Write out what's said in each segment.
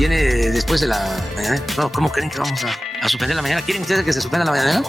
Viene después de la mañana. ¿cómo creen que vamos a suspender la mañana? ¿Quieren ustedes que se suspenda la mañana?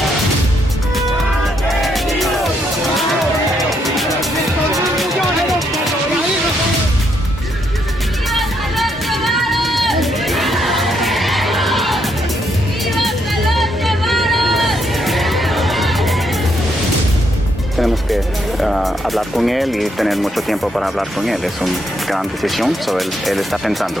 Hablar con él y tener mucho tiempo para hablar con él. Es una gran decisión, so él, él está pensando.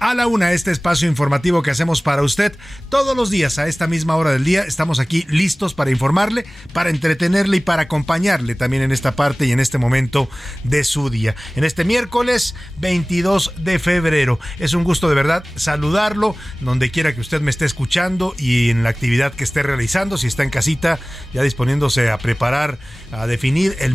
a la una este espacio informativo que hacemos para usted todos los días a esta misma hora del día. Estamos aquí listos para informarle, para entretenerle y para acompañarle también en esta parte y en este momento de su día. En este miércoles 22 de febrero. Es un gusto de verdad saludarlo donde quiera que usted me esté escuchando y en la actividad que esté realizando. Si está en casita ya disponiéndose a preparar, a definir el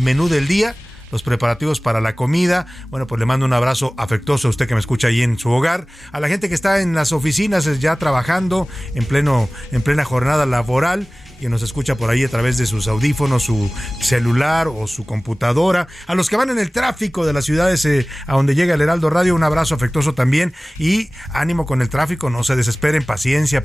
menú del día los preparativos para la comida. Bueno, pues le mando un abrazo afectuoso a usted que me escucha ahí en su hogar, a la gente que está en las oficinas ya trabajando en pleno en plena jornada laboral que nos escucha por ahí a través de sus audífonos, su celular o su computadora. A los que van en el tráfico de las ciudades eh, a donde llega el Heraldo Radio, un abrazo afectuoso también y ánimo con el tráfico, no se desesperen, paciencia,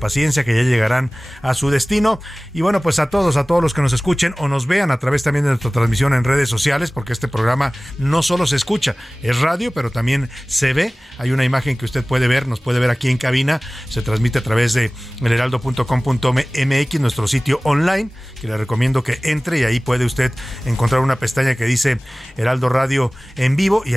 paciencia, que ya llegarán a su destino. Y bueno, pues a todos, a todos los que nos escuchen o nos vean a través también de nuestra transmisión en redes sociales, porque este programa no solo se escucha, es radio, pero también se ve. Hay una imagen que usted puede ver, nos puede ver aquí en cabina, se transmite a través de elheraldo.com.mx, nuestro sitio online, que le recomiendo que entre y ahí puede usted encontrar una pestaña que dice Heraldo Radio en vivo y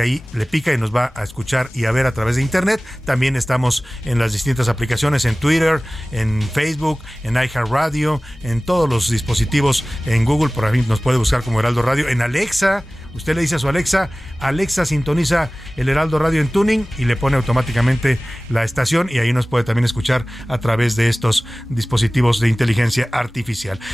ahí le pica y nos va a escuchar y a ver a través de internet. También estamos en las distintas aplicaciones, en Twitter, en Facebook, en iHeartRadio, en todos los dispositivos, en Google, por ahí nos puede buscar como Heraldo Radio, en Alexa, Usted le dice a su Alexa, Alexa sintoniza el Heraldo Radio en tuning y le pone automáticamente la estación y ahí nos puede también escuchar a través de estos dispositivos de inteligencia artificial.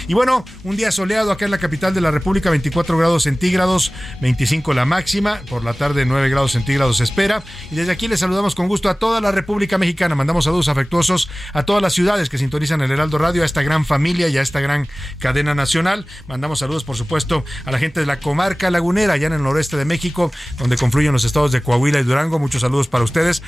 Y bueno, un día soleado acá en la capital de la República, 24 grados centígrados, 25 la máxima, por la tarde 9 grados centígrados se espera. Y desde aquí les saludamos con gusto a toda la República Mexicana. Mandamos saludos afectuosos a todas las ciudades que sintonizan el Heraldo Radio, a esta gran familia y a esta gran cadena nacional. Mandamos saludos, por supuesto, a la gente de la comarca lagunera allá en el noreste de México, donde confluyen los estados de Coahuila y Durango. Muchos saludos para ustedes.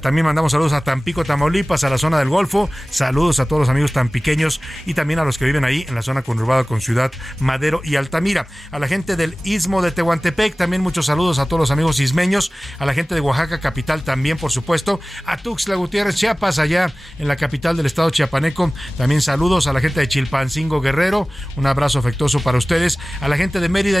También mandamos saludos a Tampico, Tamaulipas, a la zona del Golfo. Saludos a todos los amigos tan pequeños y también a los que viven ahí en la zona conurbada con Ciudad Madero y Altamira. A la gente del Istmo de Tehuantepec, también muchos saludos a todos los amigos ismeños. A la gente de Oaxaca, capital también, por supuesto. A Tuxtla Gutiérrez, Chiapas, allá en la capital del estado chiapaneco. También saludos a la gente de Chilpancingo Guerrero. Un abrazo afectuoso para ustedes. A la gente de Mérida,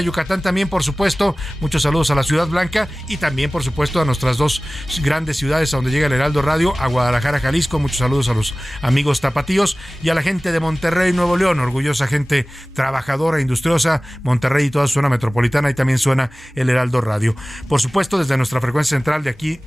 Yucatán también, por supuesto Muchos saludos a la Ciudad Blanca y también, por supuesto, a nuestras dos grandes ciudades a donde llega el Heraldo Radio, a Guadalajara, Jalisco. Muchos saludos a los amigos tapatíos y a la gente de Monterrey, Nuevo León. Orgullosa gente trabajadora, industriosa. Monterrey y toda su zona metropolitana y también suena el Heraldo Radio. Por supuesto, desde nuestra frecuencia central de aquí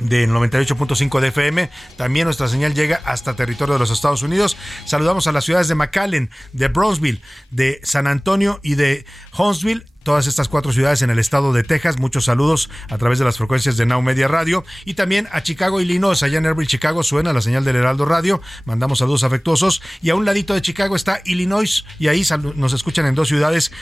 del 98.5 de FM. También nuestra señal llega hasta territorio de los Estados Unidos. Saludamos a las ciudades de McAllen, de Brownsville, de San Antonio y de Huntsville todas estas cuatro ciudades en el estado de Texas. Muchos saludos a través de las frecuencias de Now Media Radio y también a Chicago, Illinois. Allá en Everett, Chicago suena la señal del Heraldo Radio. Mandamos saludos afectuosos. Y a un ladito de Chicago está Illinois y ahí nos escuchan en dos ciudades,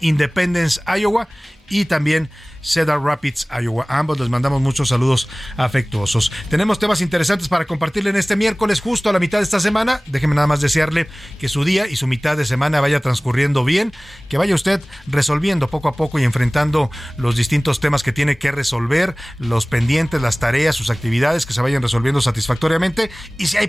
Independence, Iowa y también Cedar Rapids, Iowa. ambos les mandamos muchos saludos afectuosos. Tenemos temas interesantes para compartirle en este miércoles, justo a la mitad de esta semana. Déjeme nada más desearle que su día y su mitad de semana vaya transcurriendo bien, que vaya usted resolviendo poco a poco y enfrentando los distintos temas que tiene que resolver, los pendientes, las tareas, sus actividades, que se vayan resolviendo satisfactoriamente. Y si hay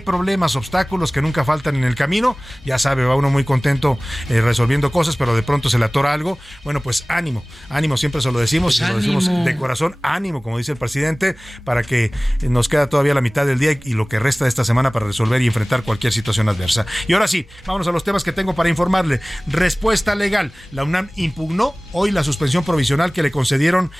problemas, obstáculos que nunca faltan en el camino, ya sabe, va uno muy contento eh, resolviendo cosas, pero de pronto se le atora algo. Bueno, pues ánimo, ánimo, siempre se lo decimos lo decimos de corazón, ánimo, como dice el presidente, para que nos queda todavía la mitad del día y lo que resta de esta semana para resolver y enfrentar cualquier situación adversa. Y ahora sí, vámonos a los temas que tengo para informarle. Respuesta legal. La UNAM impugnó hoy la suspensión provisional que le concedieron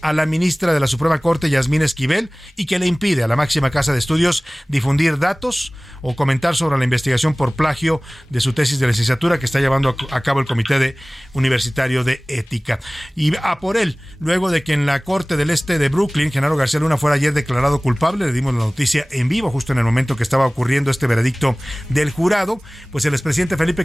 a la ministra de la Suprema Corte, Yasmín Esquivel, y que le impide a la máxima casa de estudios difundir datos o comentar sobre la investigación por plagio de su tesis de licenciatura que está llevando a cabo el Comité de Universitario de Ética. Y a por él, luego de de que en la Corte del Este de Brooklyn, Genaro García Luna fuera ayer declarado culpable. Le dimos la noticia en vivo, justo en el momento que estaba ocurriendo este veredicto del jurado. Pues el expresidente Felipe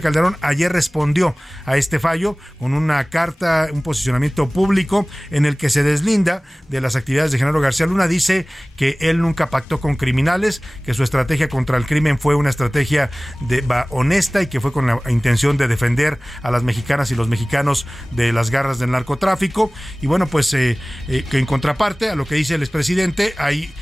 Calderón ayer respondió a este fallo con una carta, un posicionamiento público en el que se deslinda de las actividades de Genaro García Luna. Dice que él nunca pactó con criminales, que su estrategia contra el crimen fue una estrategia de, honesta y que fue con la intención de defender a las mexicanas y los mexicanos de las garras del narcotráfico. Y bueno, pues eh, que en contraparte a lo que dice el expresidente, hay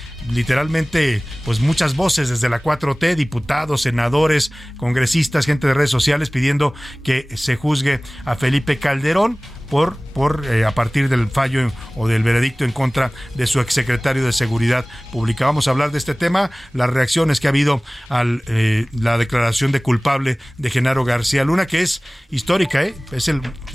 literalmente pues muchas voces desde la 4T, diputados, senadores, congresistas, gente de redes sociales pidiendo que se juzgue a Felipe Calderón por, por eh, a partir del fallo o del veredicto en contra de su exsecretario de Seguridad Pública. Vamos a hablar de este tema, las reacciones que ha habido a eh, la declaración de culpable de Genaro García Luna, que es histórica, ¿eh? es el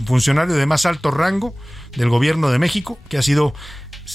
funcionario de más alto rango del gobierno de México, que ha sido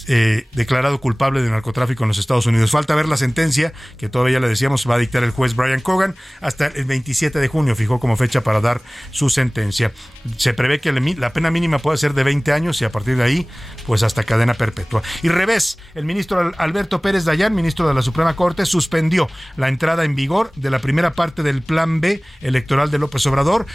eh, declarado culpable de narcotráfico en los Estados Unidos. Falta ver la sentencia, que todavía le decíamos va a dictar el juez Brian Cogan, hasta el 27 de junio fijó como fecha para dar su sentencia. Se prevé que la pena mínima puede ser de 20 años y a partir de ahí, pues hasta cadena perpetua. Y revés, el ministro Alberto Pérez Dayán, ministro de la Suprema Corte, suspendió la entrada en vigor de la primera parte del plan B electoral de López Obrador.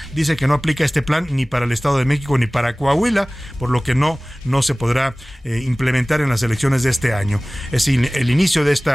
Dice que no aplica este plan ni para el Estado de México ni para Coahuila, por lo que no, no se podrá eh, implementar en las elecciones de este año. Es el inicio de este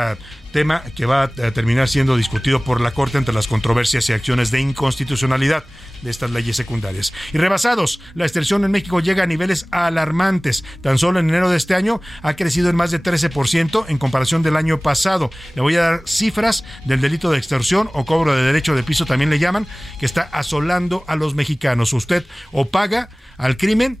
tema que va a terminar siendo discutido por la Corte entre las controversias y acciones de inconstitucionalidad de estas leyes secundarias. Y rebasados, la extensión en México llega a niveles alarmantes. Tan solo en enero de este año ha crecido en más de 13% en comparación del año pasado. Le voy a dar cifras del delito de extorsión o cobro de derecho de piso, también le llaman, que está asolando a los mexicanos. Usted o paga al crimen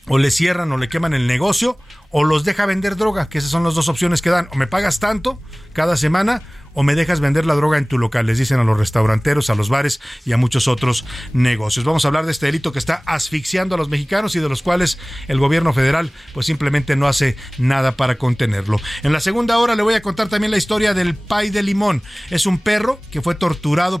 o le cierran o le queman el negocio o los deja vender droga, que esas son las dos opciones que dan. O me pagas tanto cada semana o me dejas vender la droga en tu local, les dicen a los restauranteros, a los bares y a muchos otros negocios. Vamos a hablar de este delito que está asfixiando a los mexicanos y de los cuales el gobierno federal pues simplemente no hace nada para contenerlo. En la segunda hora le voy a contar también la historia del Pay de Limón. Es un perro que fue torturado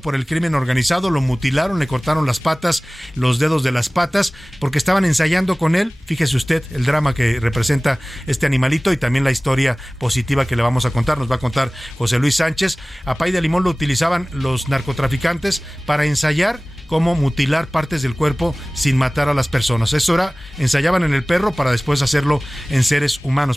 por el crimen organizado, lo mutilaron, le cortaron las patas, los dedos de las patas, porque estaban ensayando con él. Fíjese usted el drama que representa este animalito y también la historia positiva que le vamos a contar. Nos va a contar José Luis Sánchez. A pay de limón lo utilizaban los narcotraficantes para ensayar cómo mutilar partes del cuerpo sin matar a las personas. Eso era, ensayaban en el perro para después hacerlo en seres humanos,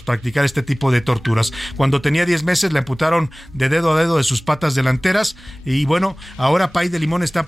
practicar este tipo de torturas. Cuando tenía 10 meses le amputaron de dedo a dedo de sus patas delanteras y bueno, ahora Pay de Limón está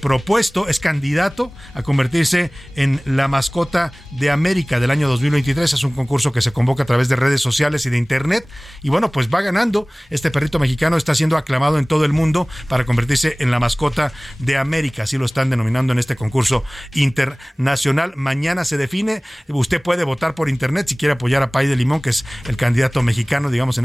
propuesto, es candidato a convertirse en la mascota de América del año 2023. Es un concurso que se convoca a través de redes sociales y de internet. Y bueno, pues va ganando. Este perrito mexicano está siendo aclamado en todo el mundo para convertirse en la mascota de América. Así lo están denominando en este concurso internacional. Mañana se define, usted puede votar por internet si quiere apoyar a Pay de Limón, que es el candidato mexicano, digamos, en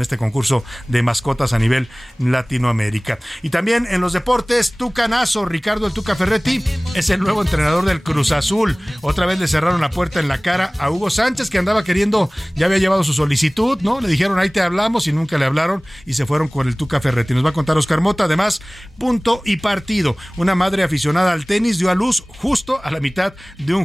este concurso de mascotas a nivel Latinoamérica. Y también en los deportes, Tucanazo, Ricardo el Tuca Ferretti, es el nuevo entrenador del Cruz Azul. Otra vez le cerraron la puerta en la cara a Hugo Sánchez, que andaba queriendo, ya había llevado su solicitud, ¿no? Le dijeron, ahí te hablamos y nunca le hablaron y se fueron con el Tuca Ferretti. Nos va a contar Oscar Mota, además, punto y partido. Una madre aficionada al tenis dio a luz justo a la mitad de un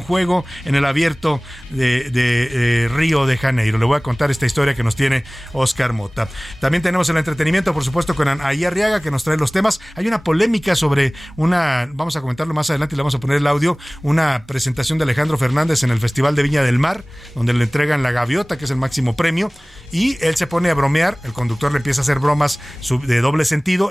juego en el abierto de, de eh, Río de Janeiro. Le voy a contar esta historia que nos tiene Oscar Mota. También tenemos el entretenimiento, por supuesto, con Ahí Arriaga, que nos trae los temas. Hay una polémica sobre una, vamos a comentarlo más adelante y le vamos a poner el audio, una presentación de Alejandro Fernández en el Festival de Viña del Mar, donde le entregan la gaviota, que es el máximo premio, y él se pone a bromear, el conductor le empieza a hacer bromas de doble sentido,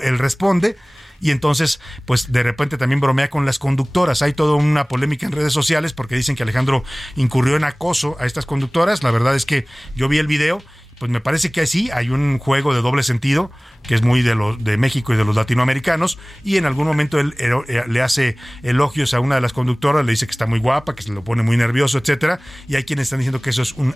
él responde, y entonces pues de repente también bromea con las conductoras. Hay toda una polémica en redes sociales porque dicen que Alejandro incurrió en acoso a estas conductoras. La verdad es que yo vi el video pues me parece que sí, hay un juego de doble sentido que es muy de los de México y de los latinoamericanos y en algún momento él, eh, le hace elogios a una de las conductoras, le dice que está muy guapa, que se lo pone muy nervioso, etcétera, y hay quienes están diciendo que eso es un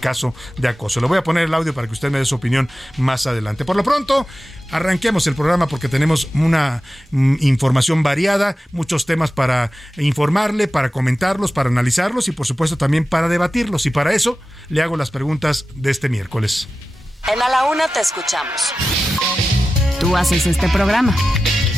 caso de acoso. Le voy a poner el audio para que usted me dé su opinión más adelante. Por lo pronto, arranquemos el programa porque tenemos una mm, información variada, muchos temas para informarle, para comentarlos, para analizarlos y por supuesto también para debatirlos y para eso le hago las preguntas de este miércoles. En A la Una te escuchamos. Tú haces este programa.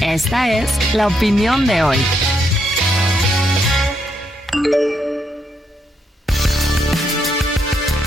Esta es la opinión de hoy.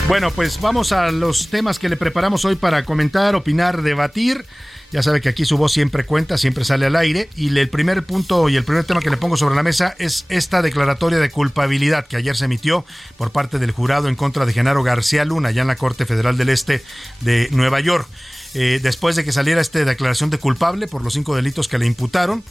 Bueno, pues vamos a los temas que le preparamos hoy para comentar, opinar, debatir. Ya sabe que aquí su voz siempre cuenta, siempre sale al aire. Y el primer punto y el primer tema que le pongo sobre la mesa es esta declaratoria de culpabilidad que ayer se emitió por parte del jurado en contra de Genaro García Luna, allá en la Corte Federal del Este de Nueva York. Eh, después de que saliera esta declaración de culpable por los cinco delitos que le imputaron,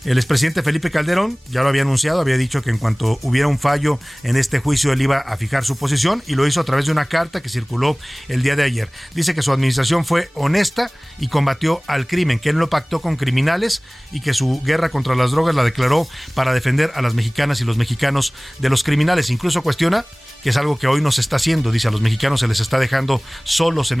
el expresidente Felipe Calderón ya lo había anunciado, había dicho que en cuanto hubiera un fallo en este juicio él iba a fijar su posición y lo hizo a través de una carta que circuló el día de ayer. Dice que su administración fue honesta y combatió al crimen, que él no pactó con criminales y que su guerra contra las drogas la declaró para defender a las mexicanas y los mexicanos de los criminales. Incluso cuestiona que es algo que hoy no se está haciendo. Dice, a los mexicanos se les está dejando solos en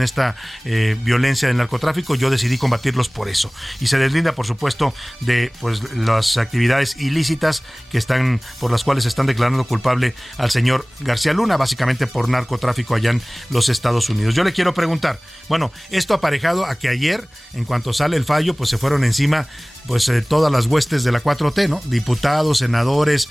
esta eh, violencia del narcotráfico. Yo decidí combatirlos por eso. Y se deslinda, por supuesto, de pues, las actividades ilícitas que están, por las cuales están declarando culpable al señor García Luna, básicamente por narcotráfico allá en los Estados Unidos. Yo le quiero preguntar, bueno, esto aparejado a que ayer, en cuanto sale el fallo, pues se fueron encima pues eh, todas las huestes de la 4T, ¿no? Diputados, senadores,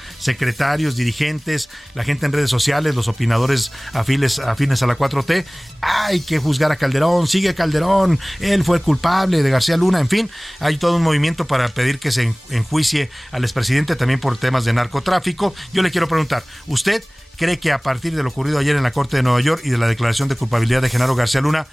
secretarios, dirigentes, la gente en redes sociales, los opinadores afines, afines a la 4T. Hay que juzgar a Calderón, sigue Calderón, él fue el culpable de García Luna, en fin, hay todo un movimiento para pedir que se enjuicie al expresidente también por temas de narcotráfico. Yo le quiero preguntar, ¿usted cree que a partir de lo ocurrido ayer en la Corte de Nueva York y de la declaración de culpabilidad de Genaro García Luna,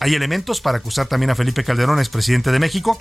hay elementos para acusar también a Felipe Calderón, expresidente de México?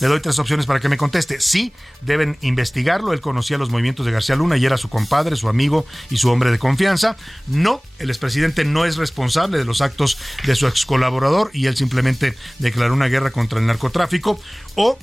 Le doy tres opciones para que me conteste. Sí, deben investigarlo. Él conocía los movimientos de García Luna y era su compadre, su amigo y su hombre de confianza. No, el expresidente no es responsable de los actos de su ex colaborador y él simplemente declaró una guerra contra el narcotráfico. O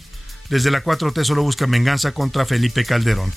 desde la 4T solo busca venganza contra Felipe Calderón.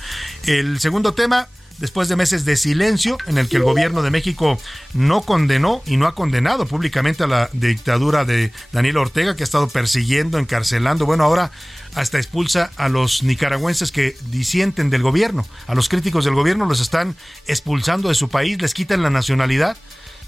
El segundo tema, después de meses de silencio en el que el gobierno de México no condenó y no ha condenado públicamente a la dictadura de Daniel Ortega, que ha estado persiguiendo, encarcelando, bueno, ahora hasta expulsa a los nicaragüenses que disienten del gobierno, a los críticos del gobierno los están expulsando de su país, les quitan la nacionalidad,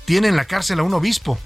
tienen en la cárcel a un obispo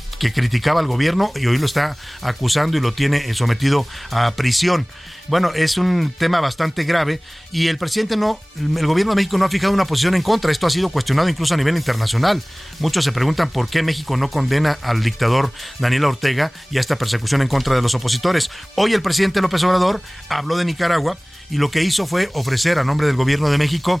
que criticaba al gobierno y hoy lo está acusando y lo tiene sometido a prisión. Bueno, es un tema bastante grave y el presidente no, el gobierno de México no ha fijado una posición en contra. Esto ha sido cuestionado incluso a nivel internacional. Muchos se preguntan por qué México no condena al dictador Daniel Ortega y a esta persecución en contra de los opositores. Hoy el presidente López Obrador habló de Nicaragua y lo que hizo fue ofrecer a nombre del gobierno de México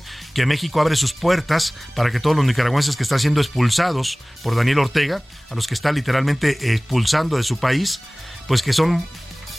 que México abre sus puertas para que todos los nicaragüenses que están siendo expulsados por Daniel Ortega, a los que está literalmente expulsando de su país, pues que son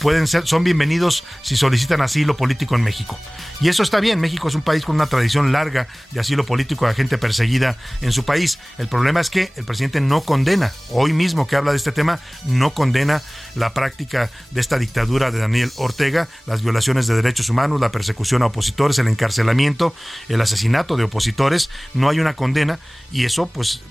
pueden ser, son bienvenidos si solicitan asilo político en México. Y eso está bien, México es un país con una tradición larga de asilo político a gente perseguida en su país. El problema es que el presidente no condena, hoy mismo que habla de este tema, no condena la práctica de esta dictadura de Daniel Ortega, las violaciones de derechos humanos, la persecución a opositores, el encarcelamiento, el asesinato de opositores, no hay una condena y eso pues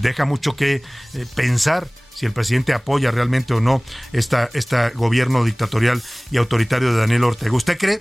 deja mucho que eh, pensar si el presidente apoya realmente o no esta, este gobierno dictatorial y autoritario de Daniel Ortega. ¿Usted cree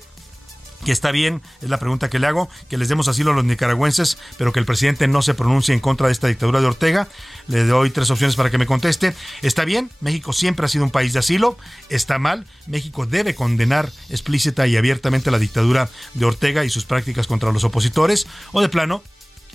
que está bien, es la pregunta que le hago, que les demos asilo a los nicaragüenses, pero que el presidente no se pronuncie en contra de esta dictadura de Ortega. Le doy tres opciones para que me conteste. ¿Está bien? México siempre ha sido un país de asilo. ¿Está mal? México debe condenar explícita y abiertamente la dictadura de Ortega y sus prácticas contra los opositores. O de plano,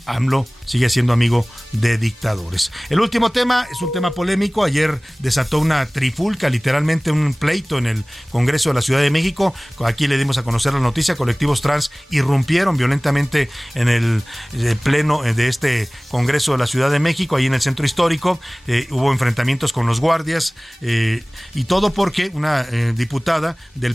AMLO sigue siendo amigo de dictadores. El último tema es un tema polémico. Ayer desató una trifulca, literalmente un pleito en el Congreso de la Ciudad de México. Aquí le dimos a conocer la noticia. Colectivos trans irrumpieron violentamente en el eh, pleno de este Congreso de la Ciudad de México, ahí en el centro histórico. Eh, hubo enfrentamientos con los guardias eh, y todo porque una diputada del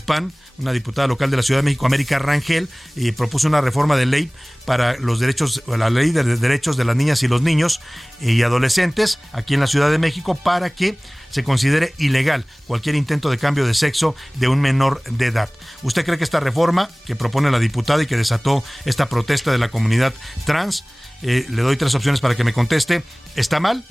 PAN una diputada local de la Ciudad de México, América Rangel, propuso una reforma de ley para los derechos, la ley de derechos de las niñas y los niños y adolescentes aquí en la Ciudad de México para que se considere ilegal cualquier intento de cambio de sexo de un menor de edad. ¿Usted cree que esta reforma que propone la diputada y que desató esta protesta de la comunidad trans, eh, le doy tres opciones para que me conteste, ¿está mal?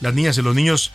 Las niñas y los niños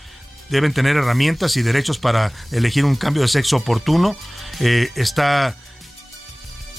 deben tener herramientas y derechos para elegir un cambio de sexo oportuno. Eh, está,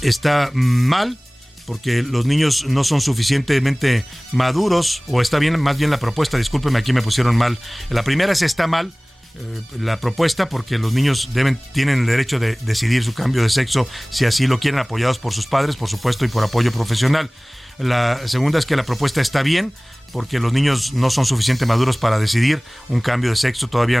está mal porque los niños no son suficientemente maduros, o está bien, más bien la propuesta, discúlpeme, aquí me pusieron mal. La primera es está mal, eh, la propuesta porque los niños deben tienen el derecho de decidir su cambio de sexo si así lo quieren apoyados por sus padres por supuesto y por apoyo profesional la segunda es que la propuesta está bien porque los niños no son suficientemente maduros para decidir un cambio de sexo todavía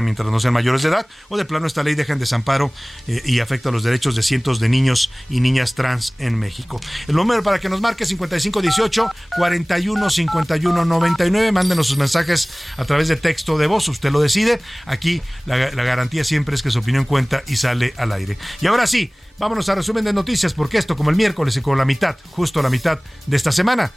mientras no sean mayores de edad, o de plano esta ley deja en desamparo eh, y afecta los derechos de cientos de niños y niñas trans en México. El número para que nos marque 5518 41 51 99, mándenos sus mensajes a través de texto de voz, usted lo decide. Aquí la, la garantía siempre es que su opinión cuenta y sale al aire. Y ahora sí, vámonos a resumen de noticias porque esto como el miércoles y con la mitad, justo la mitad de esta semana,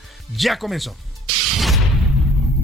ya comenzó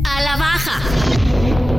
a la baja.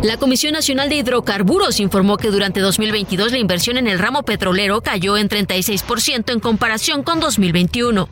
La Comisión Nacional de Hidrocarburos informó que durante 2022 la inversión en el ramo petrolero cayó en 36% en comparación con 2021.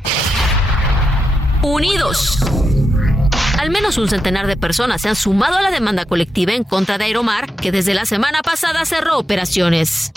Unidos. Al menos un centenar de personas se han sumado a la demanda colectiva en contra de Aeromar, que desde la semana pasada cerró operaciones.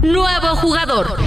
Nuevo jugador.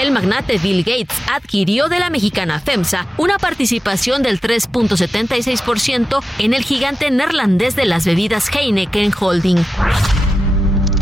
El magnate Bill Gates adquirió de la mexicana FEMSA una participación del 3.76% en el gigante neerlandés de las bebidas Heineken Holding.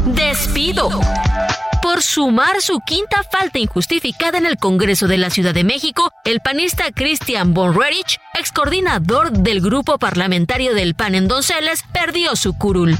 Despido por sumar su quinta falta injustificada en el Congreso de la Ciudad de México, el panista Christian von Rerich, ex coordinador del grupo parlamentario del PAN en Donceles, perdió su curul.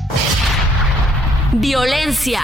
Violencia.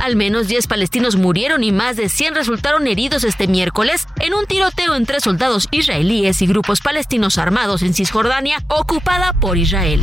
Al menos 10 palestinos murieron y más de 100 resultaron heridos este miércoles en un tiroteo entre soldados israelíes y grupos palestinos armados en Cisjordania, ocupada por Israel.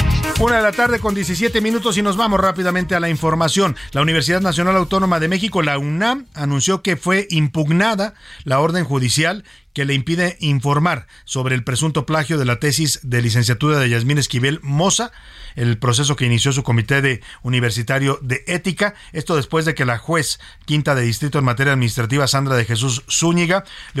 Una de la tarde con 17 minutos y nos vamos rápidamente a la información. La Universidad Nacional Autónoma de México, la UNAM, anunció que fue impugnada la orden judicial que le impide informar sobre el presunto plagio de la tesis de licenciatura de Yasmín Esquivel Moza, el proceso que inició su comité de universitario de ética. Esto después de que la juez quinta de distrito en materia administrativa, Sandra de Jesús Zúñiga, le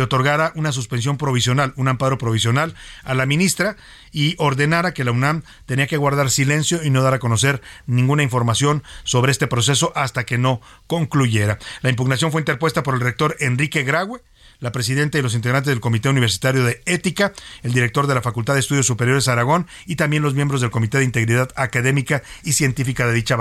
otorgara una suspensión provisional, un amparo provisional a la ministra y ordenara que la UNAM tenía que guardar silencio y no dar a conocer ninguna información sobre este proceso hasta que no concluyera. La impugnación fue interpuesta por el rector Enrique Graue la presidenta y los integrantes del Comité Universitario de Ética, el director de la Facultad de Estudios Superiores Aragón y también los miembros del Comité de Integridad Académica y Científica de dicha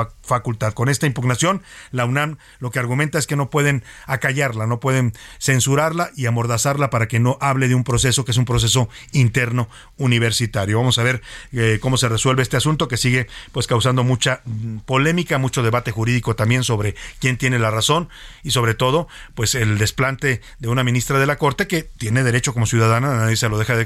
facultad. Con esta impugnación, la UNAM lo que argumenta es que no pueden acallarla, no pueden censurarla y amordazarla para que no hable de un proceso que es un proceso interno universitario. Vamos a ver eh, cómo se resuelve este asunto que sigue pues causando mucha mm, polémica, mucho debate jurídico también sobre quién tiene la razón y sobre todo pues el desplante de una ministra ministra de la Corte, que tiene derecho como ciudadana, nadie se lo deja de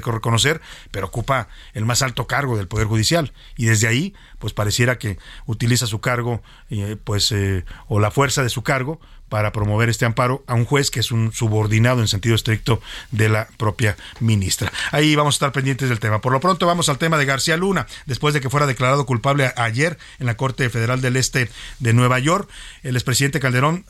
reconocer, pero ocupa el más alto cargo del Poder Judicial. Y desde ahí, pues pareciera que utiliza su cargo, eh, pues, eh, o la fuerza de su cargo para promover este amparo a un juez que es un subordinado en sentido estricto de la propia ministra. Ahí vamos a estar pendientes del tema. Por lo pronto vamos al tema de García Luna. Después de que fuera declarado culpable ayer en la Corte Federal del Este de Nueva York, el expresidente Calderón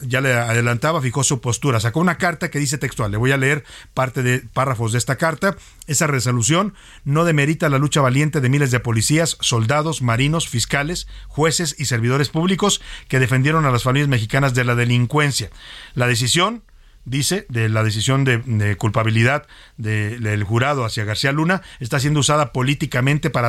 ya le adelantaba, fijó su postura. Sacó una carta que dice textual. Le voy a leer parte de párrafos de esta carta. Esa resolución no demerita la lucha valiente de miles de policías, soldados, marinos, fiscales, jueces y servidores públicos que defendieron a las familias mexicanas de la delincuencia. La decisión dice, de la decisión de, culpabilidad del jurado hacia García Luna, está siendo usada políticamente para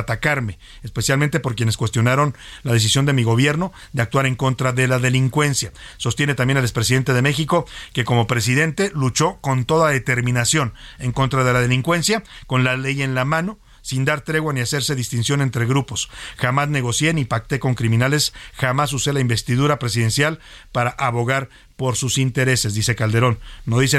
atacarme, especialmente por quienes cuestionaron la decisión de mi gobierno de actuar en contra de la delincuencia. Sostiene también el expresidente de México que como presidente luchó con toda determinación en contra de la delincuencia, con la ley en la mano, sin dar tregua ni hacerse distinción entre grupos. Jamás negocié ni pacté con criminales, jamás usé la investidura presidencial para abogar por sus intereses, dice Calderón. No dice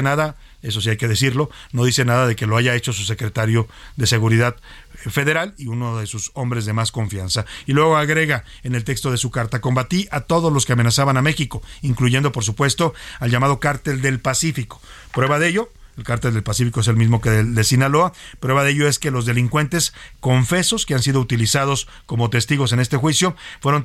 nada, eso sí hay que decirlo, no dice nada de que lo haya hecho su secretario de Seguridad Federal y uno de sus hombres de más confianza. Y luego agrega en el texto de su carta, combatí a todos los que amenazaban a México, incluyendo por supuesto al llamado cártel del Pacífico. Prueba de ello, el cártel del Pacífico es el mismo que el de Sinaloa. Prueba de ello es que los delincuentes confesos que han sido utilizados como testigos en este juicio fueron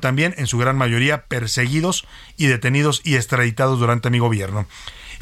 también en su gran mayoría perseguidos y detenidos y extraditados durante mi gobierno.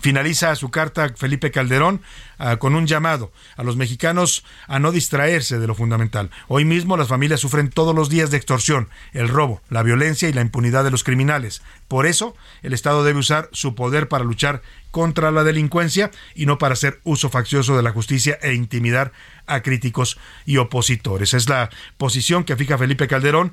Finaliza su carta Felipe Calderón ah, con un llamado a los mexicanos a no distraerse de lo fundamental. Hoy mismo las familias sufren todos los días de extorsión, el robo, la violencia y la impunidad de los criminales. Por eso, el Estado debe usar su poder para luchar contra la delincuencia y no para hacer uso faccioso de la justicia e intimidar a críticos y opositores. Es la posición que fija Felipe Calderón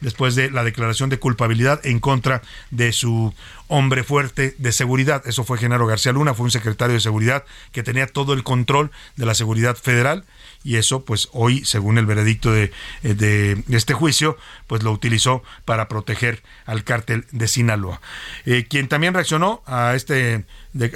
después de la declaración de culpabilidad en contra de su hombre fuerte de seguridad. Eso fue Genaro García Luna, fue un secretario de seguridad que tenía todo el control de la seguridad federal y eso pues hoy según el veredicto de, eh, de este juicio pues lo utilizó para proteger al cártel de Sinaloa. Eh, quien también reaccionó a este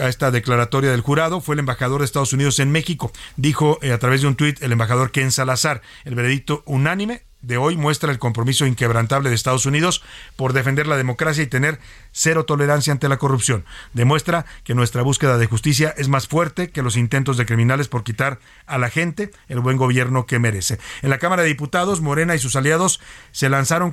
a esta declaratoria del jurado fue el embajador de Estados Unidos en México. Dijo eh, a través de un tuit el embajador Ken Salazar, el veredicto unánime de hoy muestra el compromiso inquebrantable de Estados Unidos por defender la democracia y tener cero tolerancia ante la corrupción. Demuestra que nuestra búsqueda de justicia es más fuerte que los intentos de criminales por quitar a la gente el buen gobierno que merece. En la Cámara de Diputados, Morena y sus aliados se lanzaron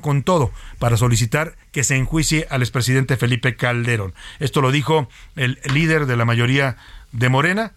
con todo para solicitar que se enjuicie al expresidente Felipe Calderón. Esto lo dijo el líder de la mayoría de Morena.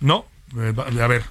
No, eh, a ver,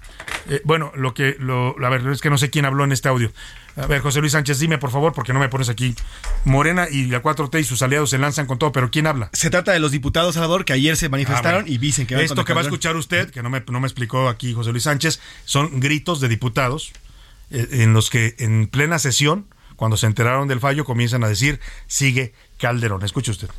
eh, bueno, lo que, lo, a ver, es que no sé quién habló en este audio. A ver, José Luis Sánchez, dime por favor, porque no me pones aquí. Morena y la 4T y sus aliados se lanzan con todo, pero ¿quién habla? Se trata de los diputados, Salvador, que ayer se manifestaron Ah, y dicen que van Esto que va a escuchar usted, que no me, no me explicó aquí José Luis Sánchez, son gritos de diputados eh, en los que en plena sesión, cuando se enteraron del fallo, comienzan a decir, sigue Calderón. Escuche usted.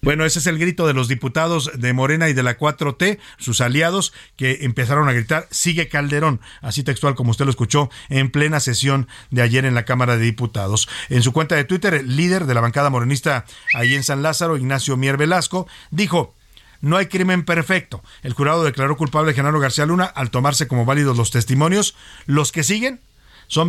Bueno, ese es el grito de los diputados de Morena y de la 4T, sus aliados, que empezaron a gritar, sigue Calderón, así textual como usted lo escuchó, en plena sesión de ayer en la Cámara de Diputados. En su cuenta de Twitter, el líder de la bancada morenista ahí en San Lázaro, Ignacio Mier Velasco, dijo, no hay crimen perfecto. El jurado declaró culpable a Genaro García Luna al tomarse como válidos los testimonios. Los que siguen son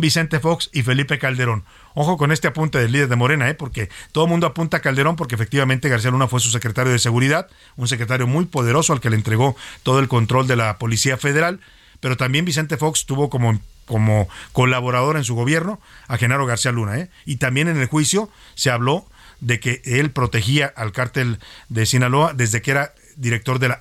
Vicente Fox y Felipe Calderón. Ojo con este apunte del líder de Morena, ¿eh? porque todo el mundo apunta a Calderón porque efectivamente García Luna fue su secretario de seguridad, un secretario muy poderoso al que le entregó todo el control de la Policía Federal, pero también Vicente Fox tuvo como como colaborador en su gobierno a Genaro García Luna, ¿eh? y también en el juicio se habló de que él protegía al cártel de Sinaloa desde que era director de la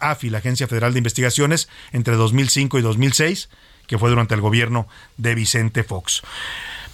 AFI, la Agencia Federal de Investigaciones, entre 2005 y 2006, que fue durante el gobierno de Vicente Fox.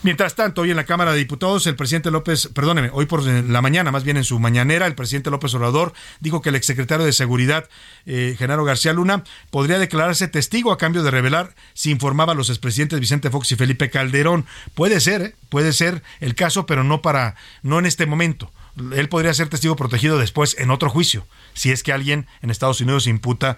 Mientras tanto, hoy en la Cámara de Diputados, el presidente López, perdóneme, hoy por la mañana, más bien en su mañanera, el presidente López Obrador dijo que el exsecretario de Seguridad, eh, Genaro García Luna, podría declararse testigo a cambio de revelar si informaba a los expresidentes Vicente Fox y Felipe Calderón. Puede ser, ¿eh? puede ser el caso, pero no para, no en este momento. Él podría ser testigo protegido después en otro juicio, si es que alguien en Estados Unidos imputa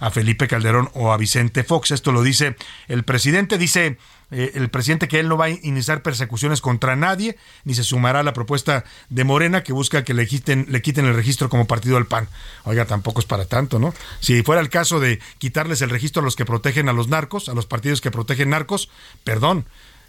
a Felipe Calderón o a Vicente Fox. Esto lo dice el presidente, dice eh, el presidente que él no va a iniciar persecuciones contra nadie, ni se sumará a la propuesta de Morena que busca que le quiten, le quiten el registro como partido al PAN. Oiga, tampoco es para tanto, ¿no? Si fuera el caso de quitarles el registro a los que protegen a los narcos, a los partidos que protegen narcos, perdón,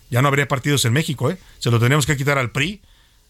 ya no habría partidos en México, ¿eh? Se lo tendríamos que quitar al PRI,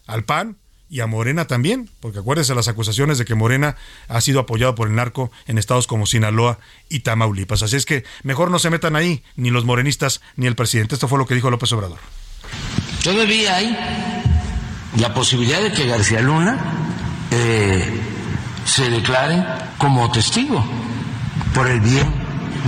al PAN y a Morena también, porque acuérdense las acusaciones de que Morena ha sido apoyado por el narco en estados como Sinaloa y Tamaulipas. Así es que mejor no se metan ahí ni los morenistas ni el presidente. Esto fue lo que dijo López Obrador. Todavía hay la posibilidad de que García Luna eh, se declare como testigo por el bien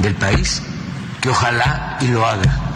del país, que ojalá y lo haga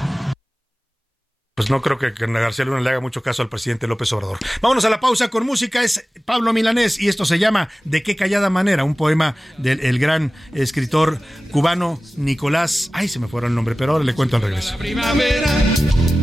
pues no creo que, García Luna le haga mucho caso al presidente López Obrador. Vámonos a la pausa con música. Es Pablo Milanés y esto se llama De qué callada manera, un poema del gran escritor cubano Nicolás. Ay, se me fuera el nombre, pero ahora le cuento al regreso. primavera,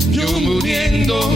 yo muriendo.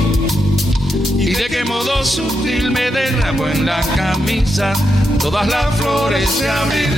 Y de qué modo sutil me derramo en la camisa todas las flores de abril.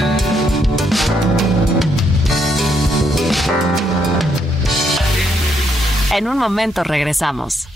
En un momento regresamos.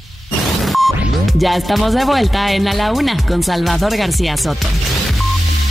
Ya estamos de vuelta en A la Una con Salvador García Soto.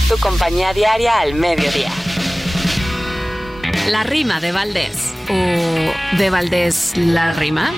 Tu compañía diaria al mediodía. La rima de Valdés. ¿O de Valdés la rima?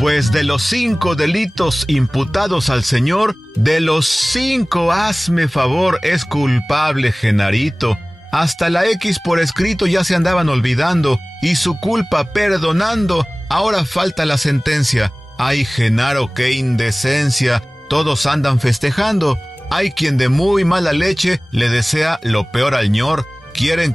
Pues de los cinco delitos imputados al señor, de los cinco hazme favor es culpable Genarito. Hasta la X por escrito ya se andaban olvidando y su culpa perdonando. Ahora falta la sentencia. Ay, Genaro, qué indecencia. Todos andan festejando. Hay quien de muy mala leche le desea lo peor al ñor. Quieren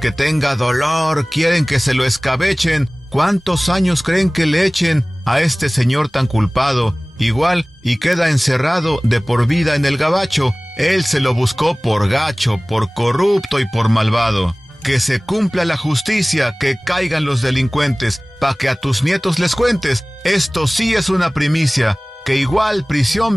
que tenga dolor, quieren que se lo escabechen. ¿Cuántos años creen que le echen a este señor tan culpado? Igual y queda encerrado de por vida en el gabacho. Él se lo buscó por gacho, por corrupto y por malvado. Que se cumpla la justicia, que caigan los delincuentes, pa' que a tus nietos les cuentes. Esto sí es una primicia, que igual prisión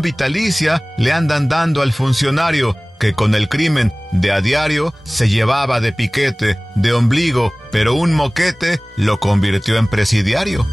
vitalicia le andan dando al funcionario, que con el crimen de a diario se llevaba de piquete, de ombligo, pero un moquete lo convirtió en presidiario.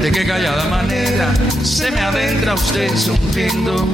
De qué callada manera se me adentra usted sonriendo,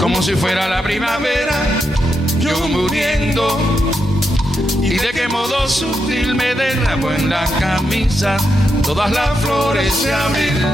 como si fuera la primavera, yo muriendo. Y de qué modo sutil me derramo en la camisa todas las flores de abril.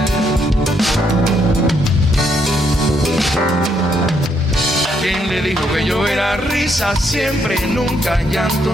¿Quién le dijo que yo era risa siempre, nunca llanto?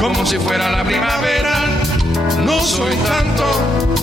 Como si fuera la primavera, no soy tanto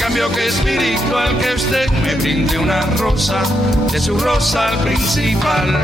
cambio que espiritual que usted me brinde una rosa de su rosa al principal.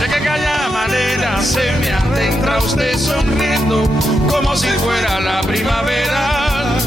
De que calla manera se me adentra usted sonriendo como si fuera la primavera.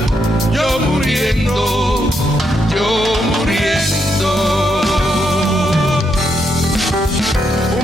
Yo muriendo, yo muriendo.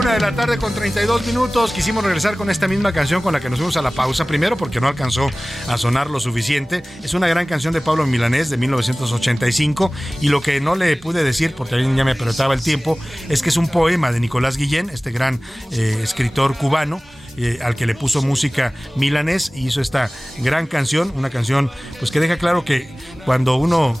De la tarde con 32 minutos. Quisimos regresar con esta misma canción con la que nos fuimos a la pausa. Primero porque no alcanzó a sonar lo suficiente. Es una gran canción de Pablo Milanés de 1985. Y lo que no le pude decir, porque a mí ya me apretaba el tiempo, es que es un poema de Nicolás Guillén, este gran eh, escritor cubano eh, al que le puso música milanés y hizo esta gran canción, una canción pues que deja claro que cuando uno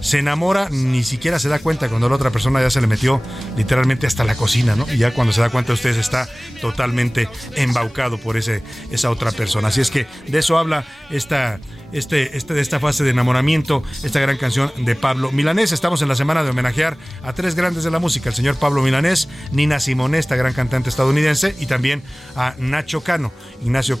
se enamora ni siquiera se da cuenta cuando la otra persona ya se le metió literalmente hasta la cocina, ¿no? Y ya cuando se da cuenta usted está totalmente embaucado por ese, esa otra persona. Así es que de eso habla esta este, este, de esta fase de enamoramiento, esta gran canción de Pablo Milanés. Estamos en la semana de homenajear a tres grandes de la música, el señor Pablo Milanés, Nina Simone, esta gran cantante estadounidense, y también a Nacho Cano, Ignacio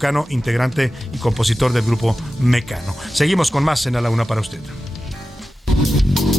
Cano, integrante y compositor del grupo Mecano. Seguimos con más en la Una para usted.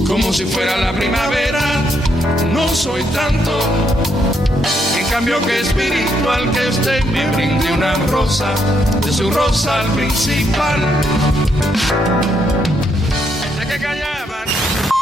Como si fuera la primavera, no soy tanto cambio que espiritual que usted me brinde una rosa de su rosa al principal.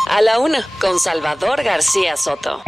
A la una, con Salvador García Soto.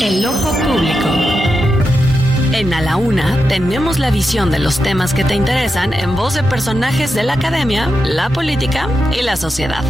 El ojo público. En A la Una tenemos la visión de los temas que te interesan en voz de personajes de la academia, la política y la sociedad.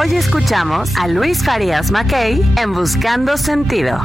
Hoy escuchamos a Luis Farias Mackay en Buscando Sentido.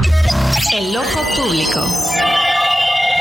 El ojo público.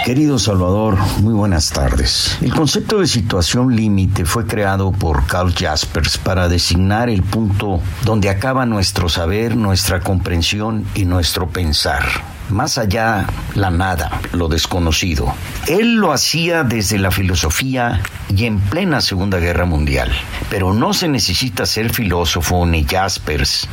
Querido Salvador, muy buenas tardes. El concepto de situación límite fue creado por Carl Jaspers para designar el punto donde acaba nuestro saber, nuestra comprensión y nuestro pensar. Más allá, la nada, lo desconocido. Él lo hacía desde la filosofía y en plena Segunda Guerra Mundial. Pero no se necesita ser filósofo ni Jaspers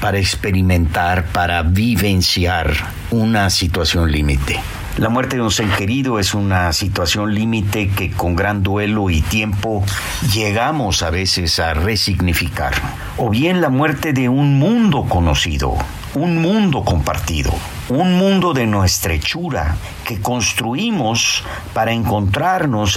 para experimentar, para vivenciar una situación límite. La muerte de un ser querido es una situación límite que con gran duelo y tiempo llegamos a veces a resignificar. O bien la muerte de un mundo conocido, un mundo compartido, un mundo de nuestra hechura que construimos para encontrarnos,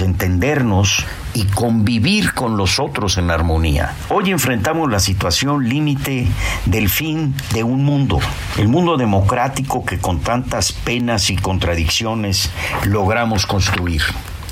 entendernos y convivir con los otros en armonía. Hoy enfrentamos la situación límite del fin de un mundo, el mundo democrático que con tantas penas y contradicciones logramos construir,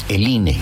el INE.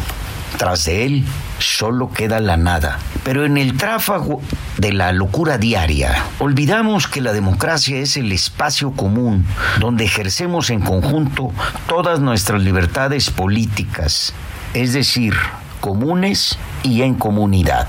Tras de él solo queda la nada. Pero en el tráfago de la locura diaria, olvidamos que la democracia es el espacio común donde ejercemos en conjunto todas nuestras libertades políticas, es decir, comunes y en comunidad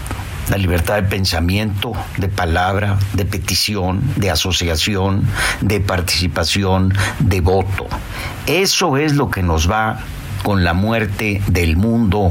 la libertad de pensamiento, de palabra, de petición, de asociación, de participación, de voto. Eso es lo que nos va con la muerte del mundo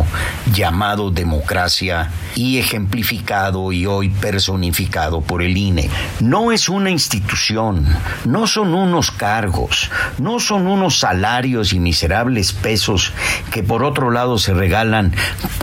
llamado democracia y ejemplificado y hoy personificado por el INE. No es una institución, no son unos cargos, no son unos salarios y miserables pesos que por otro lado se regalan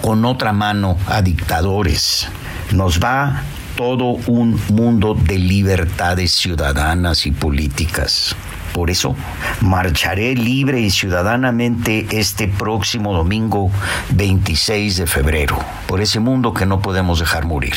con otra mano a dictadores. Nos va todo un mundo de libertades ciudadanas y políticas. Por eso, marcharé libre y ciudadanamente este próximo domingo 26 de febrero, por ese mundo que no podemos dejar morir.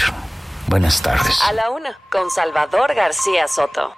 Buenas tardes. A la una, con Salvador García Soto.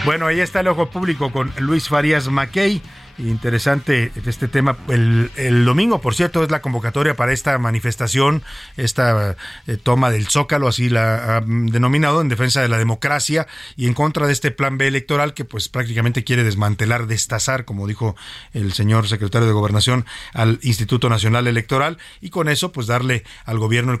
Bueno, ahí está el ojo público con Luis Farías Mackey. Interesante este tema. El, el, domingo, por cierto, es la convocatoria para esta manifestación, esta eh, toma del Zócalo, así la ha denominado, en defensa de la democracia y en contra de este plan B electoral que pues prácticamente quiere desmantelar, destazar, como dijo el señor secretario de Gobernación, al Instituto Nacional Electoral y con eso pues darle al gobierno el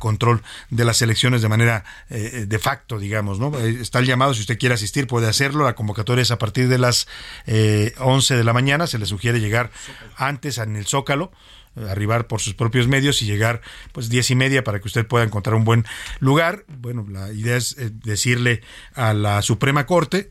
control de las elecciones de manera eh, de facto, digamos, ¿no? Eh, está el llamado, si usted quiere asistir puede hacerlo, la convocatoria es a partir de las eh, 11 de la mañana, se le sugiere llegar antes en el Zócalo arribar por sus propios medios y llegar pues diez y media para que usted pueda encontrar un buen lugar. Bueno, la idea es eh, decirle a la Suprema Corte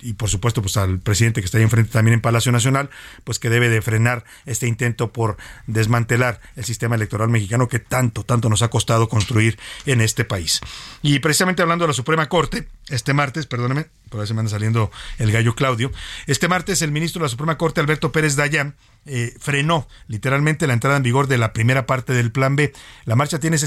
y por supuesto pues al presidente que está ahí enfrente también en Palacio Nacional, pues que debe de frenar este intento por desmantelar el sistema electoral mexicano que tanto, tanto nos ha costado construir en este país. Y precisamente hablando de la Suprema Corte, este martes, perdóneme, por se me anda saliendo el gallo Claudio, este martes el ministro de la Suprema Corte, Alberto Pérez Dayán, eh, frenó literalmente la entrada en vigor de la primera parte del plan B. La marcha tiene ese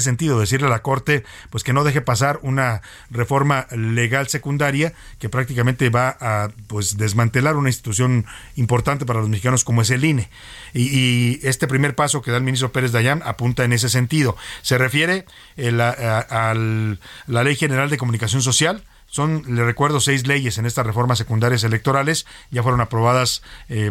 sentido, decirle a la Corte pues que no deje pasar una reforma legal secundaria que prácticamente va a pues desmantelar una institución importante para los mexicanos como es el INE. Y, este primer paso que da el ministro Pérez Dayán apunta en ese sentido. Se refiere a, a la Ley General de Comunicación Social, son, le recuerdo, seis leyes en estas reformas secundarias electorales. Ya fueron aprobadas eh,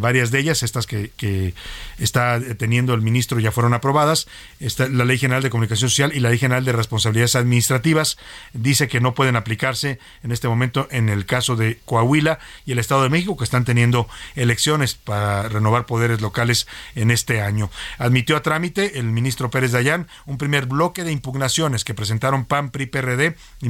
varias de ellas. Estas que, está teniendo el ministro ya fueron aprobadas. Está la Ley General de Comunicación Social y la Ley General de Responsabilidades Administrativas. Dice que no pueden aplicarse en este momento en el caso de Coahuila y el Estado de México, que están teniendo elecciones para renovar poderes locales en este año. Admitió a trámite el ministro Pérez Dayán un primer bloque de impugnaciones que presentaron PAN, PRI, PRD y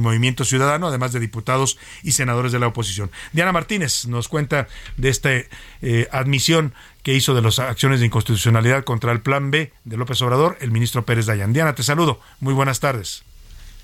Movimiento Ciudadano, además de diputados diputados y senadores de la oposición. Diana Martínez nos cuenta de esta eh, admisión que hizo de las acciones de inconstitucionalidad contra el Plan B de López Obrador el ministro Pérez Dayan. Diana, te saludo. Muy buenas tardes.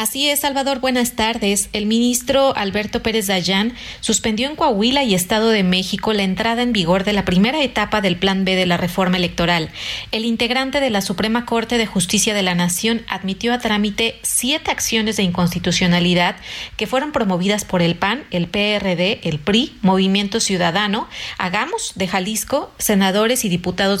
Así es, Salvador, buenas tardes. El ministro Alberto Pérez Dayán suspendió en Coahuila y Estado de México la entrada en vigor de la primera etapa del Plan B de la reforma electoral. El integrante de la Suprema Corte de Justicia de la Nación admitió a trámite siete acciones de inconstitucionalidad que fueron promovidas por el PAN, el PRD, el PRI, Movimiento Ciudadano, Hagamos de Jalisco, senadores y diputados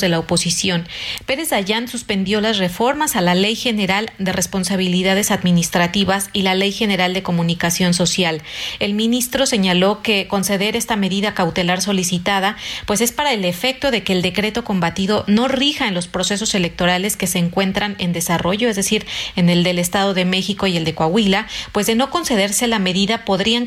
de la oposición. Pérez Dayán suspendió las reformas a la Ley General de Responsabilidades Administrativas y la Ley General de Comunicación Social. El ministro señaló que conceder esta medida cautelar solicitada pues es para el efecto de que el decreto combatido no rija en los procesos electorales que se encuentran en desarrollo, es decir, en el del Estado de México y el de Coahuila, pues de no concederse la medida podrían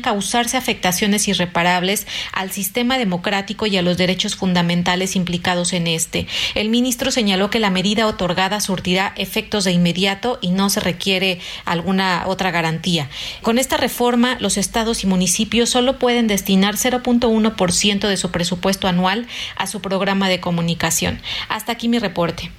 causarse afectaciones irreparables al sistema democrático y a los derechos fundamentales implicados en este. El ministro señaló que la medida otorgada surtirá efectos de inmediato y no se requiere alguna otra garantía. Con esta reforma, los estados y municipios solo pueden destinar 0.1% de su presupuesto anual a su programa de comunicación. Hasta aquí mi reporte.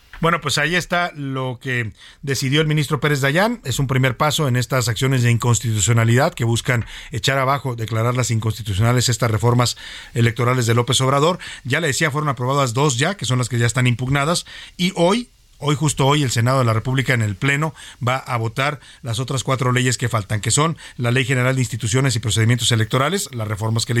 Bueno, pues ahí está lo que decidió el ministro Pérez Dayán. Es un primer paso en estas acciones de inconstitucionalidad que buscan echar abajo, declararlas inconstitucionales estas reformas electorales de López Obrador. Ya le decía, fueron aprobadas dos ya, que son las que ya están impugnadas, y hoy Hoy, justo hoy, el Senado de la República en el Pleno va a votar las otras cuatro leyes que faltan, que son la Ley General de Instituciones y Procedimientos Electorales, las reformas que le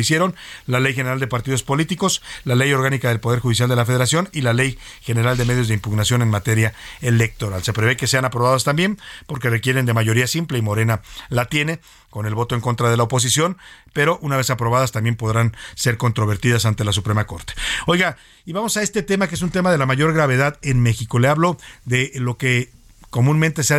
hicieron, la Ley General de Partidos Políticos, la Ley Orgánica del Poder Judicial de la Federación y la Ley General de Medios de Impugnación en materia electoral. Se prevé que sean aprobadas también porque requieren de mayoría simple y Morena la tiene con el voto en contra de la oposición, pero una vez aprobadas también podrán ser controvertidas ante la Suprema Corte. Oiga, y vamos a este tema que es un tema de la mayor gravedad en México. Le hablo de lo que comúnmente se ha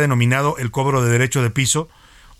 denominado el cobro de derecho de piso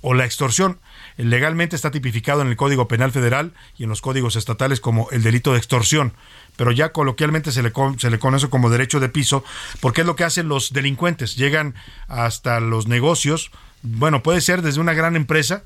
o la extorsión. Legalmente está tipificado en el Código Penal Federal y en los códigos estatales como el delito de extorsión, pero ya coloquialmente se le, se le conoce como derecho de piso, porque es lo que hacen los delincuentes. Llegan hasta los negocios, bueno, puede ser desde una gran empresa,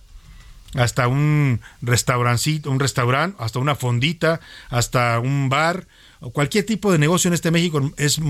hasta un restaurancito, un restaurante, hasta una fondita, hasta un bar, o cualquier tipo de negocio en este México es,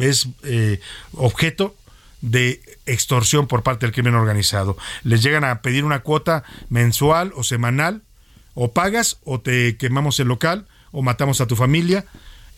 es eh, objeto de extorsión por parte del crimen organizado. Les llegan a pedir una cuota mensual o semanal, o pagas o te quemamos el local o matamos a tu familia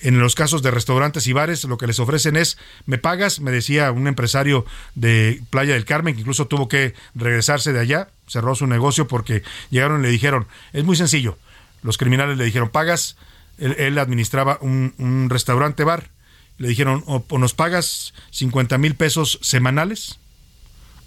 en los casos de restaurantes y bares, lo que les ofrecen es, me pagas, me decía un empresario de Playa del Carmen, que incluso tuvo que regresarse de allá, cerró su negocio porque llegaron y le dijeron, es muy sencillo, los criminales le dijeron, pagas, él, administraba un, restaurante bar, le dijeron, o, o nos pagas 50 mil pesos semanales,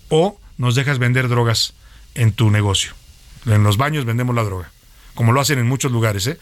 o nos dejas vender drogas en tu negocio. En los baños vendemos la droga, como lo hacen en muchos lugares, ¿eh?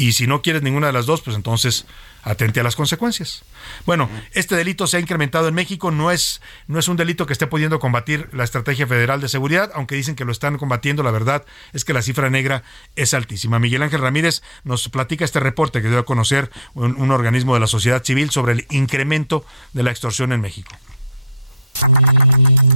Y si no quieres ninguna de las dos, pues entonces atente a las consecuencias. Bueno, este delito se ha incrementado en México, no es, no es un delito que esté pudiendo combatir la Estrategia Federal de Seguridad, aunque dicen que lo están combatiendo, la verdad es que la cifra negra es altísima. Miguel Ángel Ramírez nos platica este reporte que dio a conocer un organismo de la sociedad civil sobre el incremento de la extorsión en México.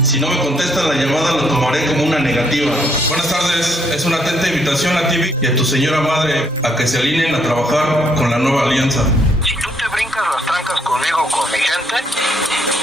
Si no me contestan la llamada, lo tomaré como una negativa. Buenas tardes, es una atenta invitación a ti y a tu señora madre a que se alineen a trabajar con la nueva alianza. Si tú te brincas las trancas conmigo, con mi gente,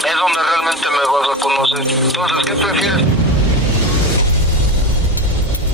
es donde realmente me vas a conocer. Entonces, ¿qué prefieres?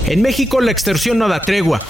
En México la extorsión no da tregua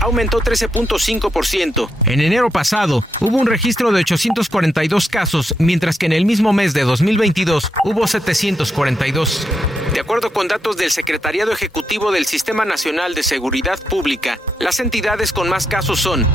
aumentó 13.5%. En enero pasado hubo un registro de 842 casos, mientras que en el mismo mes de 2022 hubo 742. De acuerdo con datos del Secretariado Ejecutivo del Sistema Nacional de Seguridad Pública, las entidades con más casos son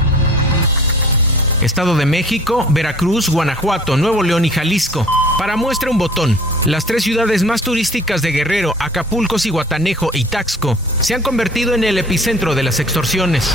Estado de México, Veracruz, Guanajuato, Nuevo León y Jalisco. Para muestra un botón, las tres ciudades más turísticas de Guerrero, Acapulco, Guatanejo y Taxco se han convertido en el epicentro de las extorsiones.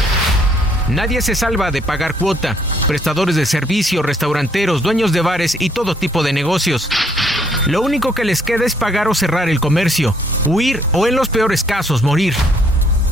Nadie se salva de pagar cuota. Prestadores de servicio, restauranteros, dueños de bares y todo tipo de negocios. Lo único que les queda es pagar o cerrar el comercio, huir o en los peores casos morir.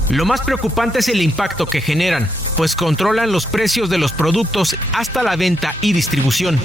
Lo más preocupante es el impacto que generan, pues controlan los precios de los productos hasta la venta y distribución.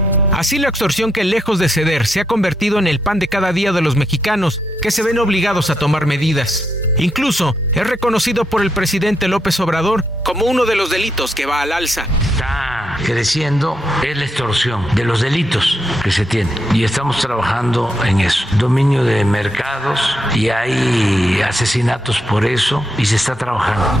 Así la extorsión que lejos de ceder se ha convertido en el pan de cada día de los mexicanos, que se ven obligados a tomar medidas. Incluso es reconocido por el presidente López Obrador como uno de los delitos que va al alza. Está creciendo la extorsión de los delitos que se tienen y estamos trabajando en eso. Dominio de mercados y hay asesinatos por eso y se está trabajando.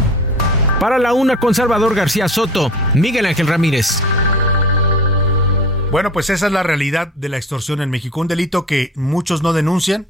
Para la una con Salvador García Soto, Miguel Ángel Ramírez. Bueno, pues esa es la realidad de la extorsión en México, un delito que muchos no denuncian,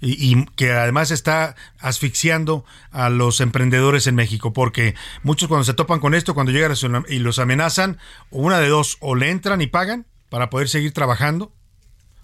y, que además está asfixiando a los emprendedores en México, porque muchos cuando se topan con esto, cuando llegan y los amenazan, una de dos, o le entran y pagan para poder seguir trabajando,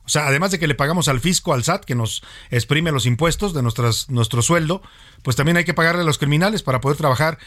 o sea, además de que le pagamos al fisco, al SAT, que nos exprime los impuestos de nuestras, nuestro sueldo, pues también hay que pagarle a los criminales para poder trabajar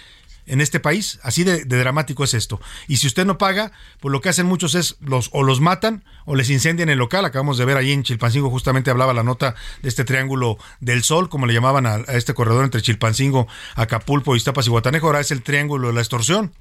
en este país. Así de, dramático es esto. Y si usted no paga, pues lo que hacen muchos es los o los matan o les incendian el local. Acabamos de ver ahí en Chilpancingo, justamente hablaba la nota de este triángulo del sol, como le llamaban a, este corredor entre Chilpancingo, Acapulco, Iztapas y Guatanejo. Ahora es el triángulo de la extorsión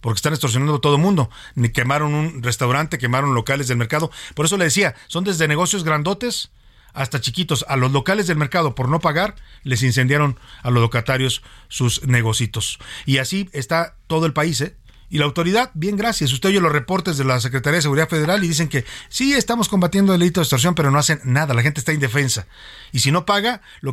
porque están extorsionando a todo el mundo. Quemaron un restaurante, quemaron locales del mercado. Por eso le decía, son desde negocios grandotes hasta chiquitos, a los locales del mercado por no pagar, les incendiaron a los locatarios sus negocitos. Y así está todo el país, ¿eh? Y la autoridad, bien, gracias. Usted oye los reportes de la Secretaría de Seguridad Federal y dicen que sí, estamos combatiendo el delito de extorsión, pero no hacen nada. La gente está indefensa. Y si no paga, lo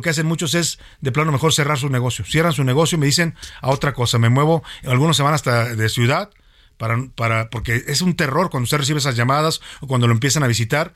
que hacen muchos es, de plano, mejor cerrar su negocio. Cierran su negocio y me dicen a otra cosa. Me muevo, algunos se van hasta de ciudad, para, para, porque es un terror cuando usted recibe esas llamadas o cuando lo empiezan a visitar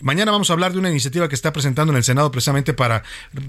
Mañana vamos a hablar de una iniciativa que está presentando en el Senado precisamente para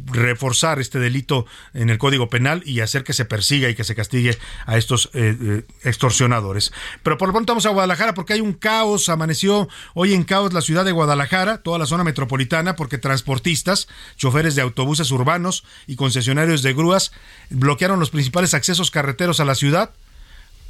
reforzar este delito en el Código Penal y hacer que se persiga y que se castigue a estos eh, eh, extorsionadores. Pero por lo pronto vamos a Guadalajara porque hay un caos. Amaneció hoy en caos la ciudad de Guadalajara, toda la zona metropolitana, porque transportistas, choferes de autobuses urbanos y concesionarios de grúas bloquearon los principales accesos carreteros a la ciudad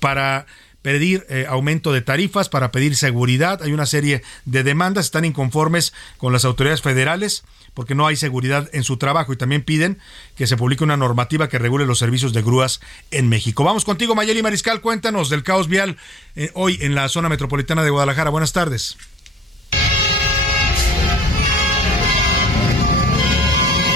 para pedir eh, aumento de tarifas, para pedir seguridad. Hay una serie de demandas, están inconformes con las autoridades federales porque no hay seguridad en su trabajo y también piden que se publique una normativa que regule los servicios de grúas en México. Vamos contigo, Mayeli Mariscal, cuéntanos del caos vial eh, hoy en la zona metropolitana de Guadalajara. Buenas tardes.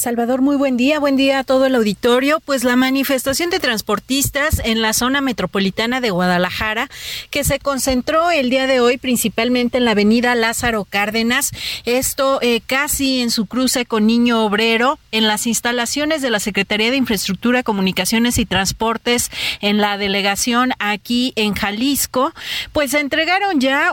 Salvador, muy buen día. Buen día a todo el auditorio. Pues la manifestación de transportistas en la zona metropolitana de Guadalajara, que se concentró el día de hoy principalmente en la avenida Lázaro Cárdenas, esto eh, casi en su cruce con Niño Obrero, en las instalaciones de la Secretaría de Infraestructura, Comunicaciones y Transportes en la delegación aquí en Jalisco, pues entregaron ya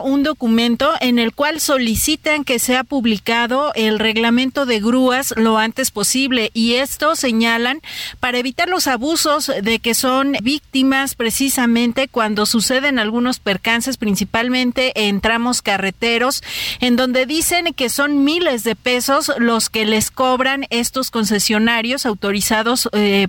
un documento en el cual solicitan que sea publicado el reglamento de grúas lo antes posible. Y esto señalan para evitar los abusos de que son víctimas precisamente cuando suceden algunos percances, principalmente en tramos carreteros, en donde dicen que son miles de pesos los que les cobran estos concesionarios autorizados eh,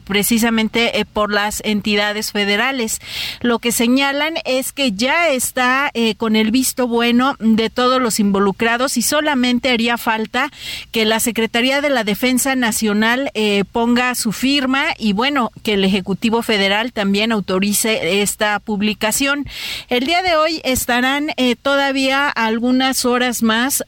precisamente eh, por las entidades federales. Lo que señalan es que ya está eh, con el visto bueno de todos los involucrados y solamente haría falta que la Secretaría de la Defensa Nacional ponga su firma y bueno, que el Ejecutivo Federal también autorice esta publicación. El día de hoy estarán todavía algunas horas más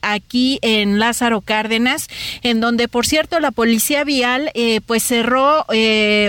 aquí en Lázaro Cárdenas, en donde por cierto la Policía Vial eh, pues cerró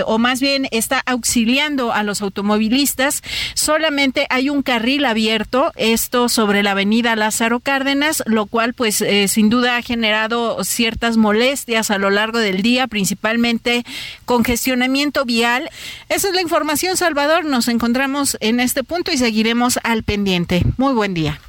o más bien está auxiliando a los automovilistas. Solamente hay un carril abierto, esto sobre la avenida Lázaro Cárdenas, lo cual pues sin duda ha generado ciertas molestias a lo largo del día, principalmente congestionamiento vial. Esa es la información, Salvador. Nos encontramos en este punto y seguiremos al pendiente. Muy buen día.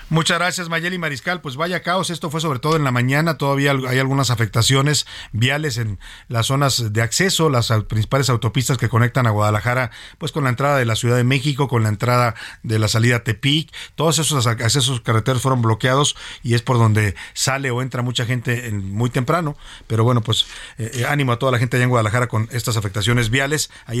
Muchas gracias, Mayeli Mariscal. Pues vaya caos, esto fue sobre todo en la mañana, todavía hay algunas afectaciones viales en las zonas de acceso, las principales autopistas que conectan a Guadalajara, pues con la entrada de la Ciudad de México, con la entrada de la salida Tepic, todos esos accesos carreteros fueron bloqueados y es por donde sale o entra mucha gente muy temprano, pero bueno, pues eh, eh, ánimo a toda la gente allá en Guadalajara con estas afectaciones viales, ahí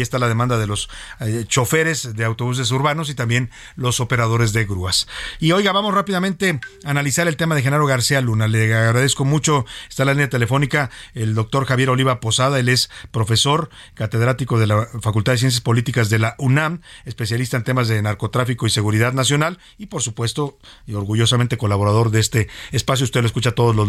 está la demanda de los eh, choferes de autobuses urbanos y también los operadores de grúas. Y oiga, vamos rápidamente analizar el tema de Genaro García Luna. Le agradezco mucho. Está en la línea telefónica el doctor Javier Oliva Posada. Él es profesor, catedrático de la Facultad de Ciencias Políticas de la UNAM, especialista en temas de narcotráfico y seguridad nacional y, por supuesto, y orgullosamente colaborador de este espacio. Usted lo escucha todos los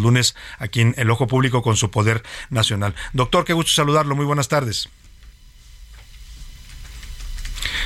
lunes aquí en El Ojo Público con su poder nacional. Doctor, qué gusto saludarlo. Muy buenas tardes.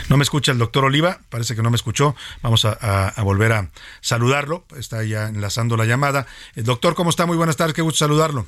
No me escucha el doctor Oliva, parece que no me escuchó. Vamos a, volver a saludarlo. Está ya enlazando la llamada. El doctor, ¿cómo está? Muy buenas tardes, qué gusto saludarlo.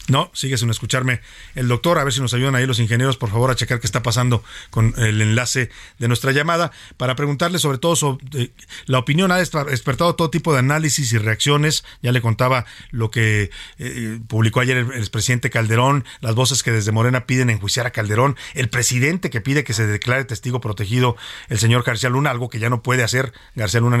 No, sigue sin escucharme el doctor. A ver si nos ayudan ahí los ingenieros, por favor, a checar qué está pasando con el enlace de nuestra llamada para preguntarle sobre todo eh, la opinión. Ha despertado todo tipo de análisis y reacciones. Ya le contaba lo que eh, publicó ayer el, el, presidente Calderón, las voces que desde Morena piden enjuiciar a Calderón, el presidente que pide que se declare testigo protegido el señor García Luna, algo que ya no puede hacer García Luna en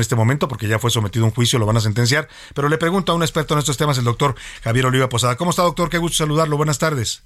este momento porque ya fue sometido a un juicio, lo van a sentenciar. Pero le pregunto a un experto en estos temas, el doctor Javier Oliva Posada. ¿Cómo está, doctor? Gusto saludarlo. Buenas tardes.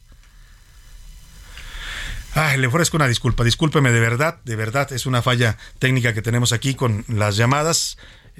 le ofrezco una disculpa. Discúlpeme de verdad, de verdad. Es una falla técnica que tenemos aquí con las llamadas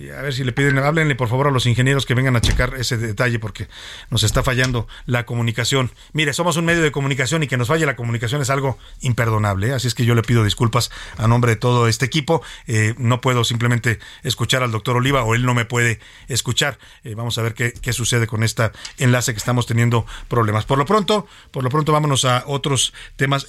a ver si le piden, háblenle por favor a los ingenieros que vengan a checar ese detalle porque nos está fallando la comunicación. Mire, somos un medio de comunicación y que nos falle la comunicación es algo imperdonable, ¿eh? así es que yo le pido disculpas a nombre de todo este equipo. Eh, no puedo simplemente escuchar al doctor Oliva o él no me puede escuchar. Eh, vamos a ver qué, qué sucede con este enlace que estamos teniendo problemas. Por lo pronto, por lo pronto vámonos a otros temas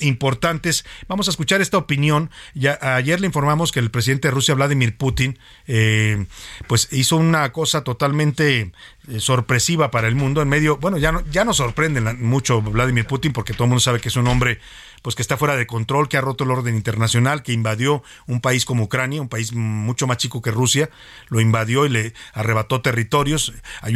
importantes. Vamos a escuchar esta opinión. Ya ayer le informamos que el presidente de Rusia, Vladimir Putin, eh, pues hizo una cosa totalmente sorpresiva para el mundo en medio, bueno, ya no, ya no sorprende mucho Vladimir Putin porque todo el mundo sabe que es un hombre pues que está fuera de control, que ha roto el orden internacional, que invadió un país como Ucrania, un país mucho más chico que Rusia, lo invadió y le arrebató territorios. Hay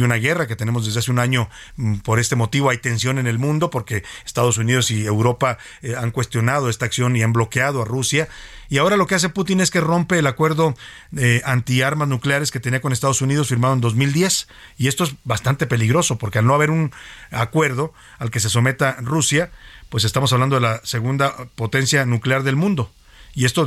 una guerra que tenemos desde hace un año mm, por este motivo, hay tensión en el mundo porque Estados Unidos y Europa eh, han cuestionado esta acción y han bloqueado a Rusia. Y ahora lo que hace Putin es que rompe el acuerdo eh, antiarmas nucleares que tenía con Estados Unidos firmado en 2010. Y esto es bastante peligroso porque al no haber un acuerdo al que se someta Rusia, pues estamos hablando de la segunda potencia nuclear del mundo. Y esto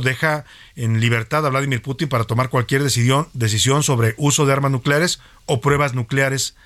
deja en libertad a Vladimir Putin para tomar cualquier decisión, decisión sobre uso de armas nucleares o pruebas nucleares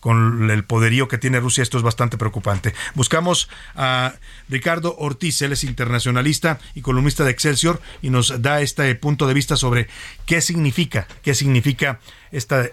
con el poderío que tiene Rusia, esto es bastante preocupante. Buscamos a Ricardo Ortiz, él es internacionalista y columnista de Excelsior y nos da este punto de vista sobre qué significa, qué significa este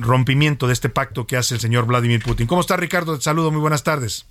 rompimiento de este pacto que hace el señor Vladimir Putin. ¿Cómo está Ricardo? Te saludo, muy buenas tardes.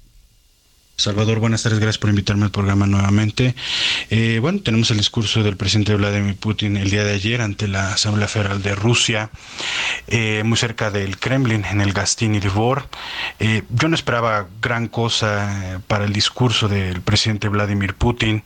Salvador, buenas tardes, gracias por invitarme al programa nuevamente. Eh, bueno, tenemos el discurso del presidente Vladimir Putin el día de ayer ante la Asamblea Federal de Rusia, eh, muy cerca del Kremlin, en el Gastini Dvor. Eh, yo no esperaba gran cosa para el discurso del presidente Vladimir Putin,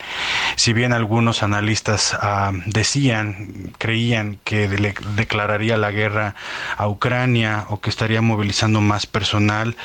si bien algunos analistas ah, decían, creían que le declararía la guerra a Ucrania o que estaría movilizando más personal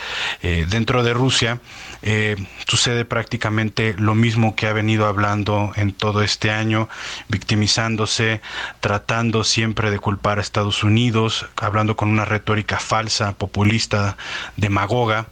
dentro de Rusia sucede prácticamente lo mismo que ha venido hablando en todo este año, victimizándose, tratando siempre de culpar a Estados Unidos, hablando con una retórica falsa, populista, demagoga.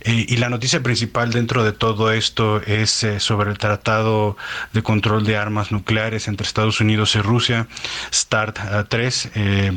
Eh, y la noticia principal dentro de todo esto es eh, sobre el Tratado de Control de Armas Nucleares entre Estados Unidos y Rusia, START 3. Eh,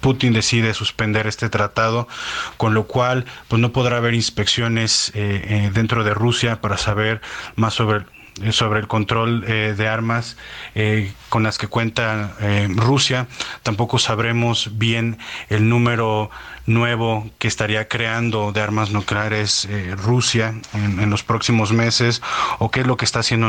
Putin decide suspender este tratado, con lo cual pues no podrá haber inspecciones dentro de Rusia para saber más sobre sobre el control eh, de armas eh, con las que cuenta eh, Rusia. Tampoco sabremos bien el número nuevo que estaría creando de armas nucleares Rusia en, los próximos meses o qué es lo que está haciendo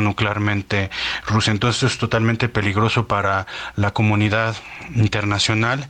nuclearmente Rusia. Entonces es totalmente peligroso para la comunidad internacional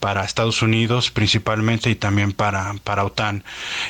para Estados Unidos principalmente y también para, para OTAN.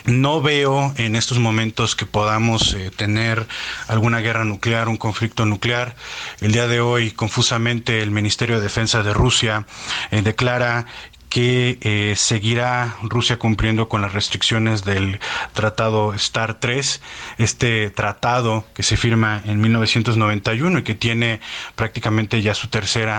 No veo en estos momentos que podamos eh, tener alguna guerra nuclear, un conflicto nuclear. El día de hoy, confusamente, el Ministerio de Defensa de Rusia eh, declara que eh, seguirá Rusia cumpliendo con las restricciones del tratado STAR 3, este tratado que se firma en 1991 y que tiene prácticamente ya su tercera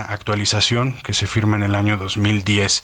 actualización, que se firma en el año 2010.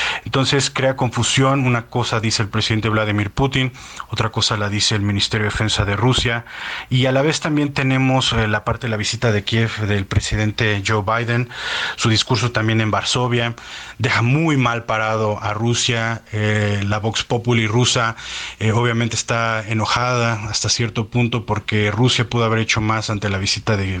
Entonces crea confusión, una cosa dice el presidente Vladimir Putin, otra cosa la dice el Ministerio de Defensa de Rusia, y a la vez también tenemos eh, la parte de la visita de Kiev del presidente Joe Biden, su discurso también en Varsovia, deja muy mal parado a Rusia, eh, la Vox Populi rusa eh, obviamente está enojada hasta cierto punto porque Rusia pudo haber hecho más ante la visita de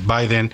Biden,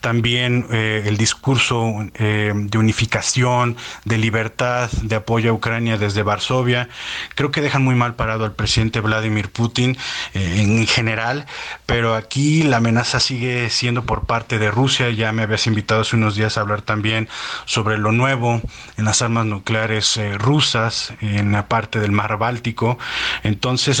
también el discurso de unificación, de libertad, de apoyo a Ucrania desde Varsovia, creo que dejan muy mal parado al presidente Vladimir Putin en general, pero aquí la amenaza sigue siendo por parte de Rusia. Ya me habías invitado hace unos días a hablar también sobre lo nuevo en las armas nucleares eh, rusas en la parte del mar Báltico. Entonces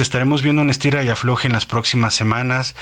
estaremos viendo un estira y afloje en las próximas semanas.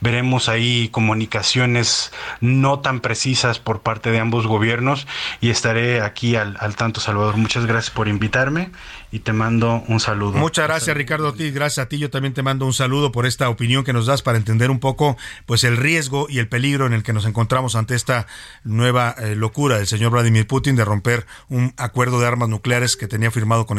Veremos ahí comunicaciones no tan precisas por parte de ambos gobiernos y estaré aquí al, al tanto, Salvador. Muchas gracias por invitarme y te mando un saludo. Muchas gracias, Ricardo Ortiz. Gracias a ti. Yo también te mando un saludo por esta opinión que nos das para entender un poco pues el riesgo y el peligro en el que nos encontramos ante esta nueva eh, locura del señor Vladimir Putin de romper un acuerdo de armas nucleares que tenía firmado con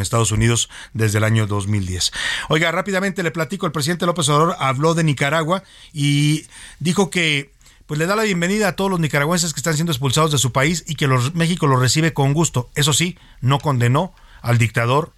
Estados Unidos desde el año 2010. Oiga, rápidamente le platico, el presidente López Obrador habló de Nicaragua y dijo que pues le da la bienvenida a todos los nicaragüenses que están siendo expulsados de su país y que los, México los recibe con gusto. Eso sí, no condenó al dictador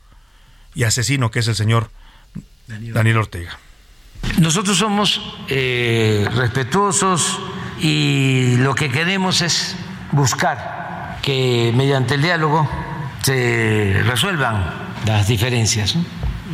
y asesino que es el señor Daniel, Ortega. Nosotros somos eh, respetuosos y lo que queremos es buscar que mediante el diálogo se resuelvan las diferencias.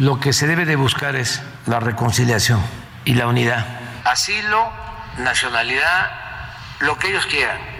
Lo que se debe de buscar es la reconciliación y la unidad. Asilo, nacionalidad, lo que ellos quieran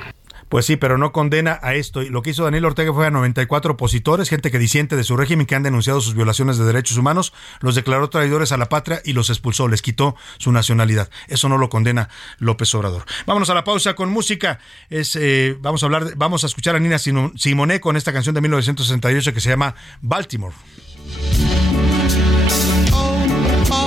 pues sí, pero no condena a esto. Y lo que hizo Daniel Ortega fue a 94 opositores, gente que disiente de su régimen, que han denunciado sus violaciones de derechos humanos, los declaró traidores a la patria y los expulsó, les quitó su nacionalidad. Eso no lo condena López Obrador. Vámonos a la pausa con música. Eh, vamos a hablar, vamos a escuchar a Nina Simone con esta canción de 1968 que se llama Baltimore.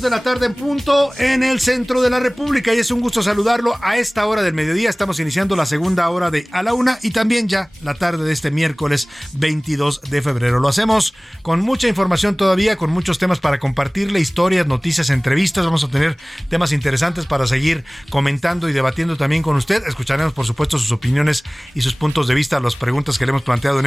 2 de la tarde en punto el centro de la República y es un gusto saludarlo a esta hora del mediodía. Estamos iniciando la segunda hora de A la Una y también ya la tarde de este miércoles 22 de febrero. Lo hacemos con mucha información todavía, con muchos temas para compartirle, historias, noticias, entrevistas. Vamos a tener temas interesantes para seguir comentando y debatiendo también con usted. Escucharemos, por supuesto, sus opiniones y sus puntos de vista, las preguntas que le hemos planteado en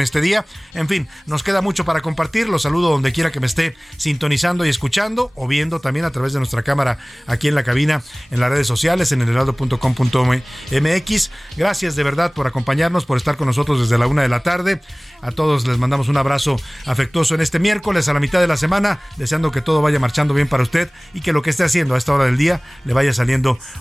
este día. En fin, nos queda mucho para compartir. Los saludo donde quiera que me esté sintonizando y escuchando. o viendo también a través de nuestra cámara aquí en la cabina, en las redes sociales, en el heraldo.com.mx. Gracias de verdad por acompañarnos, por estar con nosotros desde la una de la tarde. A todos les mandamos un abrazo afectuoso en este miércoles a la mitad de la semana, deseando que todo vaya marchando bien para usted y que lo que esté haciendo a esta hora del día le vaya saliendo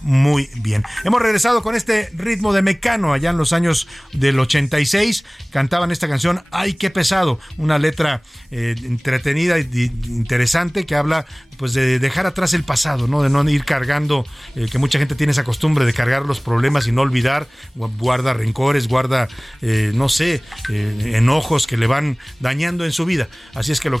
muy bien. Hemos regresado con este ritmo de Mecano allá en los años del 86. Cantaban esta canción Ay, qué pesado, una letra eh, entretenida di- interesante que habla pues de dejar atrás el pasado, ¿no? De no ir cargando, eh, que mucha gente tiene esa costumbre de cargar los problemas y no olvidar, gu- guarda rencores, guarda, eh, no sé, eh, enojos que le van dañando en su vida. Así es que lo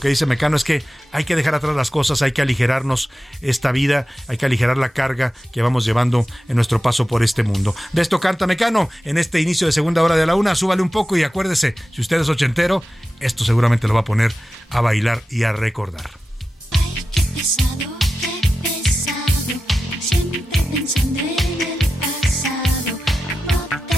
que dice Mecano es que hay que dejar atrás las cosas, hay que aligerarnos esta vida, hay que aligerar la carga que vamos llevando en nuestro paso por este mundo. De esto canta Mecano en este inicio de segunda hora de la una, súbale un poco y acuérdese, si usted es ochentero, esto seguramente lo va a poner a bailar y a recordar.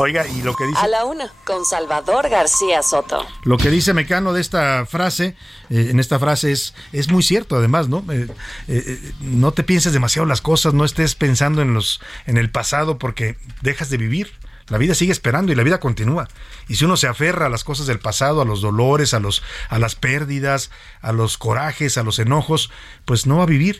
Oiga, y lo que dice A la una, con Salvador García Soto. Lo que dice Mecano de esta frase, eh, en esta frase es, es muy cierto además, ¿no? Eh, eh, eh, no te pienses demasiado las cosas, no estés pensando en los, en el pasado porque dejas de vivir. La vida sigue esperando y la vida continúa. Y si uno se aferra a las cosas del pasado, a los dolores, a los, a las pérdidas, a los corajes, a los enojos, pues no va a vivir,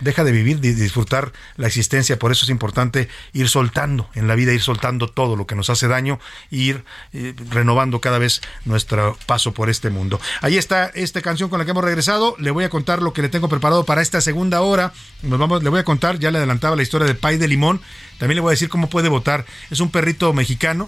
deja de vivir, de disfrutar la existencia. Por eso es importante ir soltando en la vida, ir soltando todo lo que nos hace daño, ir eh, renovando cada vez nuestro paso por este mundo. Ahí está esta canción con la que hemos regresado. Le voy a contar lo que le tengo preparado para esta segunda hora. Nos vamos, le voy a contar, ya le adelantaba la historia de Pay de Limón. También le voy a decir cómo puede votar. Es un perrito mexicano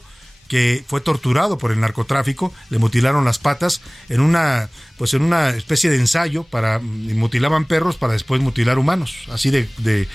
que fue torturado por el narcotráfico, le mutilaron las patas en una pues en una especie de ensayo para y mutilaban perros para después mutilar humanos, así de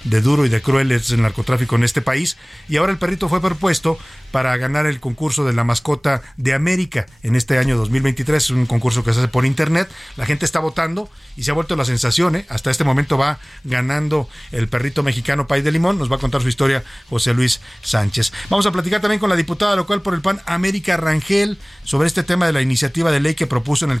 duro y de cruel es el narcotráfico en este país y ahora el perrito fue propuesto para ganar el concurso de la mascota de América en este año 2023, es un concurso que se hace por internet, la gente está votando y se ha vuelto la sensación, ¿eh? hasta este momento va ganando el perrito mexicano País de Limón, nos va a contar su historia José Luis Sánchez. Vamos a platicar también con la diputada local por el PAN, América Rangel, sobre este tema de la iniciativa de ley que propuso en el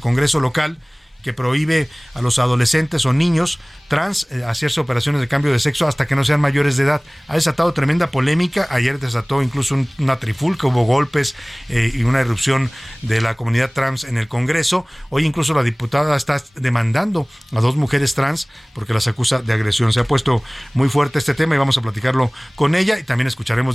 Congreso local que prohíbe a los adolescentes o niños trans eh, hacerse operaciones de cambio de sexo hasta que no sean mayores de edad. Ha desatado tremenda polémica. Ayer desató incluso un- una trifulca, hubo golpes eh, y una erupción de la comunidad trans en el Congreso. Hoy incluso la diputada está demandando a dos mujeres trans porque las acusa de agresión. Se ha puesto muy fuerte este tema y vamos a platicarlo con ella y también escucharemos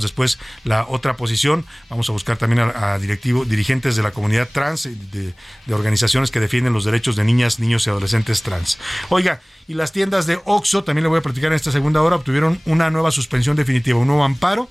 después la otra posición. Vamos a buscar también a, a directivo, dirigentes de la comunidad trans, de, de organizaciones que defienden los derechos de niñas, niños y adolescentes trans. Oiga, y las tiendas de Oxxo, también le voy a platicar en esta segunda hora, obtuvieron una nueva suspensión definitiva, un nuevo amparo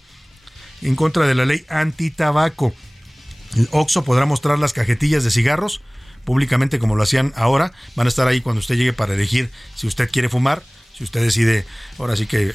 en contra de la ley antitabaco. El Oxxo podrá mostrar las cajetillas de cigarros públicamente como lo hacían ahora. Van a estar ahí cuando usted llegue para elegir si usted quiere fumar. Si usted decide ahora sí que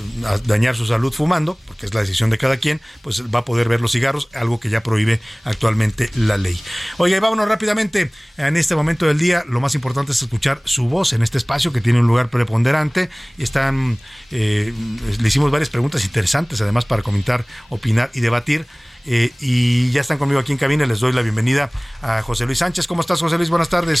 dañar su salud fumando, porque es la decisión de cada quien, pues va a poder ver los cigarros, algo que ya prohíbe actualmente la ley. Y vámonos rápidamente. En este momento del día, lo más importante es escuchar su voz en este espacio que tiene un lugar preponderante. Están, eh, le hicimos varias preguntas interesantes, además, para comentar, opinar y debatir. Eh, y ya están conmigo aquí en cabina. Les doy la bienvenida a José Luis Sánchez. ¿Cómo estás, José Luis? Buenas tardes.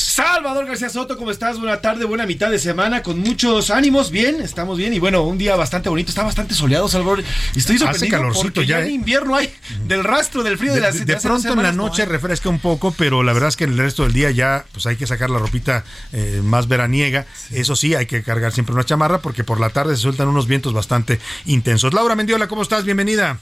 Salvador García Soto, ¿cómo estás? Buena tarde, buena mitad de semana, con muchos ánimos. Bien, estamos bien. Y bueno, un día bastante bonito. Está bastante soleado, Salvador. Estoy Hace sorprendido calorcito porque ya, ya ¿eh? en invierno hay del rastro del frío de, De, las de de hace pronto en la semanas, ¿no? noche refresca un poco, pero la verdad es que el resto del día ya pues hay que sacar la ropita eh, más veraniega. Eso sí, hay que cargar siempre una chamarra porque por la tarde se sueltan unos vientos bastante intensos. Laura Mendiola, ¿cómo estás? Bienvenida.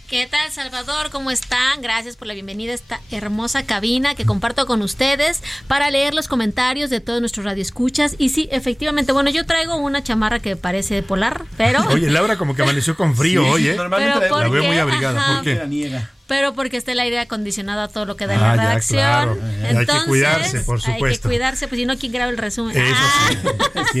¿Qué tal, Salvador? ¿Cómo están? Gracias por la bienvenida a esta hermosa cabina que comparto con ustedes para leer los comentarios de todos nuestros radioescuchas. Y sí, efectivamente, bueno, yo traigo una chamarra que parece polar, pero... Oye, Laura como que amaneció con frío Sí, hoy, ¿eh? normalmente la ¿por veo muy abrigada. Ajá. ¿Por qué? Pero porque está el aire acondicionado a todo lo que da en Ah, la ya, redacción. claro. Ya hay que Entonces, cuidarse, por Hay que supuesto. cuidarse, pues si no, ¿quién graba el resumen? Eso Ah. sí. Si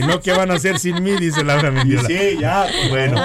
no, ¿qué van a hacer sin mí? Dice Laura Mendiola. Sí, ya. Bueno,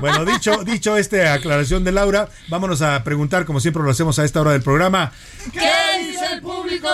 bueno, dicho, dicho esta aclaración de Laura, vámonos a preguntar, como siempre lo hacemos a esta hora del programa. ¿Qué dice el público?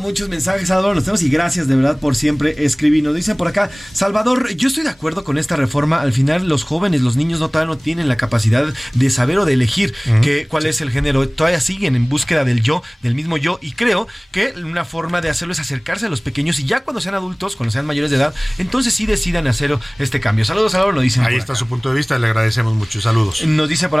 Muchos mensajes, Salvador, los tenemos y gracias de verdad por siempre escribir. Nos dicen por acá, Salvador, yo estoy de acuerdo con esta reforma. Al final, los jóvenes, los niños no todavía no tienen la capacidad de saber o de elegir que, cuál es el género. Todavía siguen en búsqueda del yo, del mismo yo. Y creo que una forma de hacerlo es acercarse a los pequeños y ya cuando sean adultos, cuando sean mayores de edad, entonces sí decidan hacer este cambio. Saludos, Salvador, lo dicen. Ahí está acá. su punto de vista, le agradecemos mucho. Saludos. Nos dice por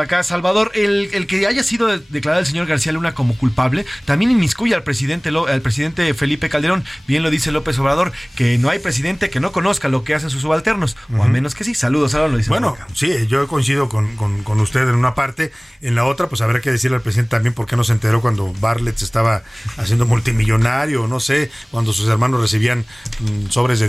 acá, Salvador, el, el que haya sido de- declarado el señor García Luna como culpable, también inmiscuye al presidente, al presidente Felipe Calderón. Bien lo dice López Obrador, que no hay presidente que no conozca lo que hacen sus subalternos, o a menos que sí. Saludos, Salvador, lo dice. Bueno, por acá. sí, yo coincido con, con- con usted en una parte. En la otra, pues habrá que decirle al presidente también por qué no se enteró cuando Bartlett se estaba haciendo multimillonario, no sé, cuando sus hermanos recibían mm, sobres de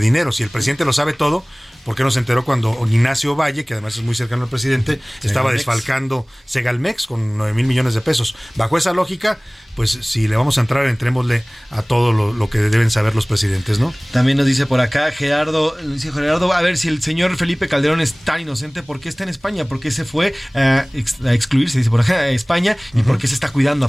dinero. Si el presidente lo sabe todo, ¿por qué no se enteró cuando Ignacio Valle, que además es muy cercano al presidente, estaba desfalcando Segalmex con 9 mil millones de pesos? Bajo esa lógica, pues si le vamos a entrar, entrémosle a todo lo, lo que deben saber los presidentes, ¿no? También nos dice por acá Gerardo, dice Gerardo, a ver si el señor Felipe Calderón es tan inocente, ¿por qué está en España? ¿Por qué se fue a, ex- a excluirse, dice por acá, a España? ¿Y por qué se está cuidando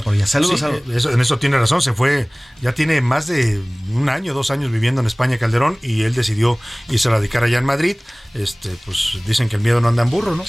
por ella? Saludos, Sí, Salvador. eso- en eso tiene razón, se fue, ya tiene más de un año, dos años viviendo en España Calderón y él decidió irse a radicar allá en Madrid. Madrid Este, pues dicen que el miedo no anda en burro, ¿no?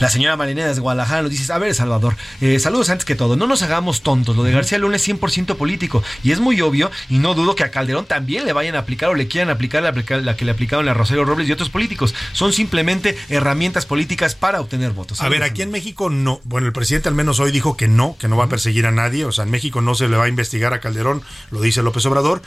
La señora Marinera de Guadalajara nos dice, a ver, Salvador, eh, saludos antes que todo, no nos hagamos tontos, lo de García Luna es 100% político y es muy obvio y no dudo que a Calderón también le vayan a aplicar o le quieran aplicar la, la que le aplicaron a Rosario Robles y otros políticos. Son simplemente herramientas políticas para obtener votos. A ver, aquí en México no, bueno, el presidente al menos hoy dijo que no, que no va a perseguir a nadie, o sea, en México no se le va a investigar a Calderón, lo dice López Obrador,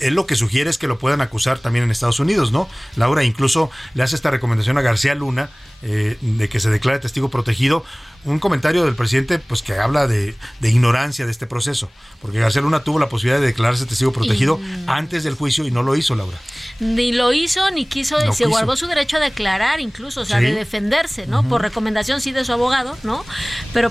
él lo que sugiere es que lo puedan acusar también en Estados Unidos, ¿no? Laura incluso le hace esta recomendación a García Luna eh, de que se declare testigo protegido, un comentario del presidente pues que habla de, de ignorancia de este proceso, porque García Luna tuvo la posibilidad de declararse testigo protegido Y- antes del juicio y no lo hizo, Laura. Ni lo hizo, ni quiso, No se quiso. guardó su derecho a declarar incluso, o sea, Sí. de defenderse, ¿no? Por recomendación sí de su abogado, ¿no? Pero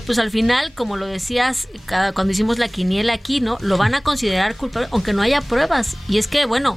pues al final, como lo decías cuando hicimos la quiniela aquí, ¿no? Lo van a considerar culpable, aunque no haya pruebas. Y es que, bueno...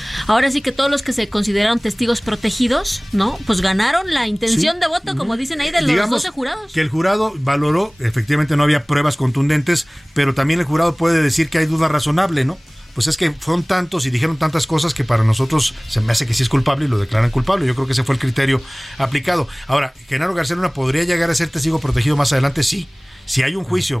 Ahora sí que todos los que se consideraron testigos protegidos, ¿no? Pues ganaron la intención Sí. de voto, como dicen ahí, de los Digamos 12 jurados. Que el jurado valoró, efectivamente no había pruebas contundentes, pero también el jurado puede decir que hay duda razonable, ¿no? Pues es que fueron tantos y dijeron tantas cosas que para nosotros se me hace que sí es culpable y lo declaran culpable. Yo creo que ese fue el criterio aplicado. Ahora, Genaro García Luna podría llegar a ser testigo protegido más adelante, sí. Si hay un juicio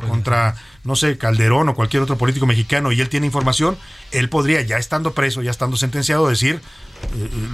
contra, no sé, Calderón o cualquier otro político mexicano y él tiene información, él podría, ya estando preso, ya estando sentenciado, decir, eh, eh,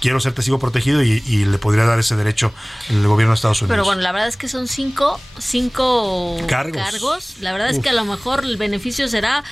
quiero ser testigo protegido y, y le podría dar ese derecho el gobierno de Estados Unidos. Pero bueno, la verdad es que son cinco, cinco Cargos. La verdad es Uf. que a lo mejor el beneficio será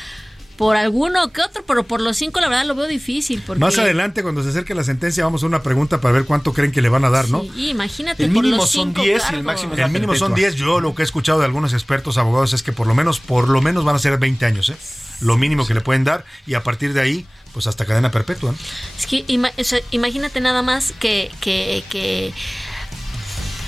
por alguno que otro, pero por los cinco la verdad lo veo difícil. Porque, Más adelante, cuando se acerque la sentencia, vamos a una pregunta para ver cuánto creen que le van a dar, ¿no? Sí, imagínate, El por mínimo los son cinco 10 y el máximo El mínimo son 10. Yo lo que he escuchado de algunos expertos abogados es que por lo menos, por lo menos van a ser 20 años, ¿eh? Lo mínimo que le pueden dar y a partir de ahí, pues hasta cadena perpetua. ¿no? Es que ima- o sea, imagínate nada más que, que, que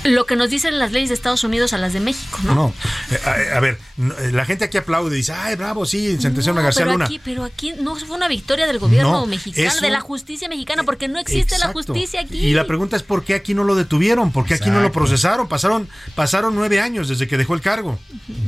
lo que nos dicen las leyes de Estados Unidos a las de México, ¿no? No, eh, a, a ver, eh, la gente aquí aplaude y dice, ay, bravo, sí, sentenciaron a No, García pero Luna. Aquí, pero aquí no fue una victoria del gobierno No, mexicano, de la justicia mexicana, porque no existe la justicia aquí. Y la pregunta es por qué aquí no lo detuvieron, por qué aquí no lo procesaron. Pasaron, pasaron nueve años desde que dejó el cargo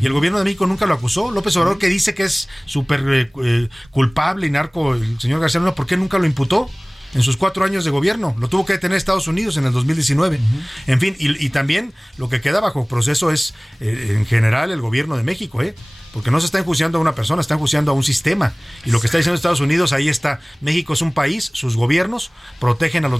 y el gobierno de México nunca lo acusó. López Obrador que dice que es súper eh, eh, culpable y narco el señor García Luna, ¿por qué nunca lo imputó? En sus cuatro años de gobierno. Lo tuvo que detener Estados Unidos en el 2019. En fin, y, y también lo que queda bajo proceso es, eh, en general, el gobierno de México, ¿eh? Porque no se está enjuiciando a una persona, está enjuiciando a un sistema. Y lo que está diciendo Estados Unidos, ahí está. México es un país, sus gobiernos protegen a los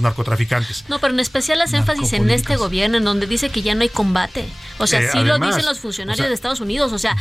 narcotraficantes. No, pero en especial las énfasis en este gobierno, en donde dice que ya no hay combate. O sea, Eh, sí lo dicen los funcionarios o sea, de Estados Unidos. O sea,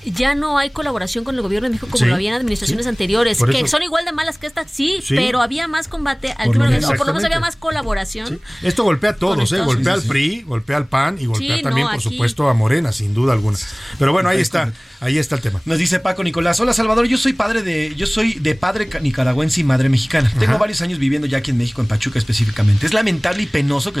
ya no hay colaboración con el gobierno de México como Sí, lo había en administraciones sí. anteriores, que eso- son igual de malas que estas, sí, Sí. pero había más combate al crimen organizado, por lo menos había más colaboración. Esto golpea a todos, ¿eh? Golpea al PRI, golpea al PAN y golpea Sí, también, no, por aquí- supuesto, a Morena, sin duda alguna. Pero bueno, ahí está, ahí está el tema. Nos dice Paco Nicolás, hola Salvador, yo soy padre de, yo soy de padre ca- nicaragüense y madre mexicana. Tengo varios años viviendo ya aquí en México, en Pachuca específicamente. Es lamentable y penoso que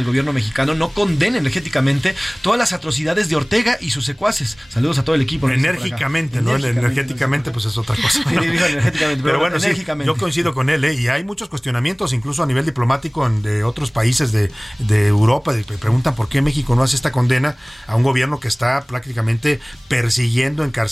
el gobierno mexicano no condene enérgicamente todas las atrocidades de Ortega y sus secuaces. Saludos a todo el equipo. Enérgicamente, ¿no? Energéticamente, pues es otra cosa. Sí, dijo energéticamente, pero pero bueno, sí, enérgicamente. yo coincido con él, ¿eh? Y hay muchos cuestionamientos, incluso a nivel diplomático en- de otros países de, de Europa, de, preguntan por qué México no hace esta condena a un gobierno que está prácticamente persiguiendo, encarcelando,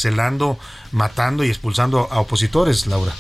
matando y expulsando a opositores, Laura.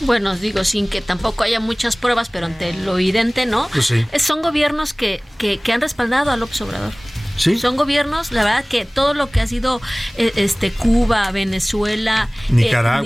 Bueno, digo, sin que tampoco haya muchas pruebas, pero ante lo evidente, ¿no? Pues sí. Eh, Son gobiernos que, que, que han respaldado a López Obrador. Sí. Son gobiernos, la verdad que todo lo que ha sido eh, este Cuba, Venezuela, eh,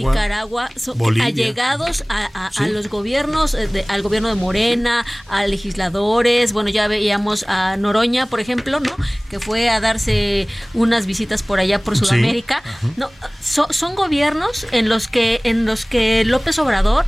Nicaragua, son Bolivia. allegados a, a- a los gobiernos, eh, de- al gobierno de Morena, a legisladores. Bueno, ya veíamos a Noroña, por ejemplo, ¿no? Que fue a darse unas visitas por allá por. Sudamérica. No, so- son gobiernos en los que en los que López Obrador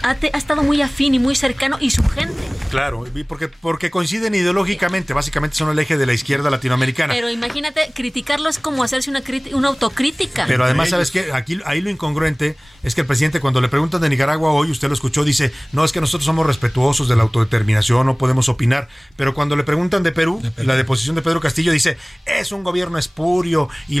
ha, te- ha estado muy afín y muy cercano y su gente. Claro, porque, porque coinciden ideológicamente, básicamente son el eje de la izquierda latinoamericana. Pero imagínate, criticarlo es como hacerse una, criti- una autocrítica. Pero además, ¿sabes qué? Aquí, ahí lo incongruente es que el presidente, cuando le preguntan de Nicaragua hoy, usted lo escuchó, dice, no, es que nosotros somos respetuosos de la autodeterminación, no podemos opinar. Pero cuando le preguntan de Perú, la deposición de Pedro Castillo dice, es un gobierno espurio y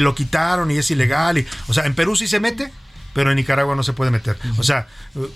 lo quitaron y es ilegal. Y, o sea, en Perú sí se mete. Pero en Nicaragua no se puede meter. O sea,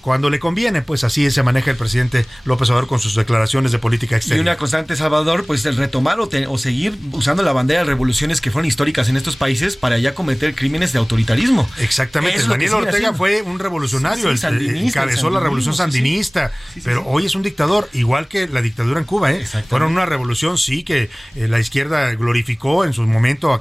cuando le conviene, pues así se maneja el presidente López Obrador con sus declaraciones de política Y exterior. una constante, Salvador, pues el retomar o, te- o seguir usando la bandera de revoluciones que fueron históricas en estos países para ya cometer crímenes de autoritarismo. Exactamente, Es Daniel Ortega haciendo. fue un revolucionario, Sí, sí, el- encabezó la revolución sí, sandinista, pero hoy es un dictador, igual que la dictadura en Cuba, ¿eh? Fueron una revolución, sí, que eh, la izquierda glorificó en su momento a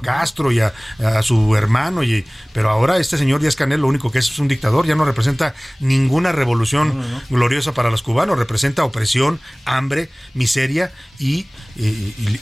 Castro y a, a su hermano, y, pero ahora este señor Díaz Canel lo único que es un dictador, ya no representa ninguna revolución gloriosa para los cubanos, representa opresión, hambre, miseria y, y-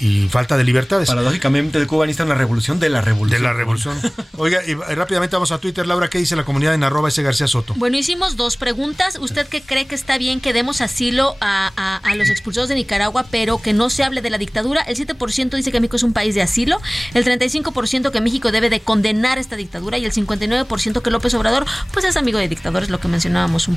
y- y falta de libertades. Paradójicamente, el Cuba necesita una revolución de la revolución. De la revolución. Oiga, y rápidamente vamos a Twitter. Laura, ¿qué dice la comunidad en arroba ese García Soto? Bueno, hicimos dos preguntas. ¿Usted qué cree que está bien que demos asilo a, a- a los expulsados de Nicaragua, pero que no se hable de la dictadura? El 7% dice que México es un país de asilo, el 35% que México debe de condenar esta dictadura y el 59% que López Obrador pues es amigo de dictadores, lo que mencionábamos un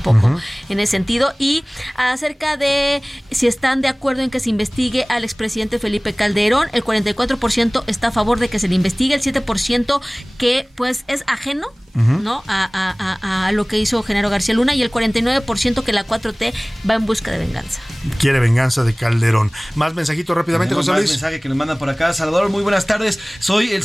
poco en ese sentido. Y acerca de si están de acuerdo en que se investigue al expresidente Felipe Calderón, el 44% está a favor de que se le investigue, el 7% que pues es ajeno. ¿no? A, a- a- a lo que hizo Genaro García Luna y el 49% que la 4T va en busca de venganza. Quiere venganza de Calderón. Más mensajitos rápidamente, José más Luis. mensaje que nos mandan por acá. Salvador, muy buenas tardes. Soy el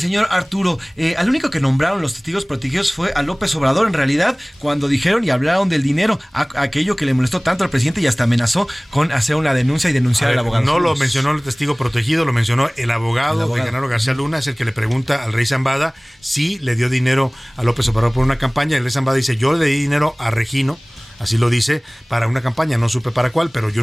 señor Arturo. Eh, al único que nombraron los testigos protegidos fue a López Obrador, en realidad, cuando dijeron y hablaron del dinero, a- aquello que le molestó tanto al presidente y hasta amenazó con hacer una denuncia y denunciar A ver, al abogado. no lo mencionó el testigo protegido, lo mencionó el abogado, El abogado. de Genaro García Luna, es el que le pregunta al rey Zambada si le dio dinero a López Obrador por una campaña. El rey Zambada dice, yo le di dinero a Regino. Así lo dice para una campaña, no supe para cuál, pero yo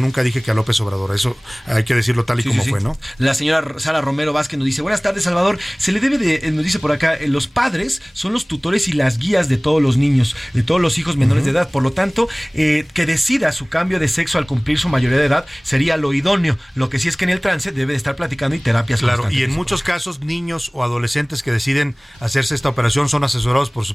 nunca dije que a López Obrador. Eso hay que decirlo tal y Sí, como sí, fue, ¿no? La señora Sara Romero Vázquez nos dice, buenas tardes Salvador, se le debe de, eh, nos dice por acá, eh, los padres son los tutores y las guías de todos los niños, de todos los hijos menores de edad, por lo tanto, eh, que decida su cambio de sexo al cumplir su mayoría de edad sería lo idóneo, lo que sí es que en el trance debe de estar platicando y terapias Claro, y en muchos casos niños o adolescentes que deciden hacerse esta operación son asesorados por sus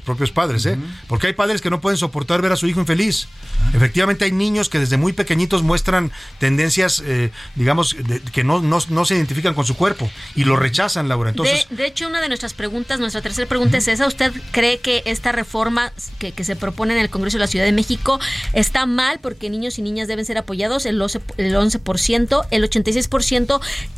propios padres, ¿eh? Porque hay padres que no pueden soportar ver a su hijo infeliz. Efectivamente hay niños que desde muy pequeñitos muestran tendencias, eh, digamos, de- que no, no, no se identifican con su cuerpo y lo rechazan, Laura. Entonces, de, de hecho, una de nuestras preguntas, nuestra tercera pregunta es esa. ¿Usted cree que esta reforma que, que se propone en el Congreso de la Ciudad de México está mal porque niños y niñas deben ser apoyados? El 11%, el 11%, el 86%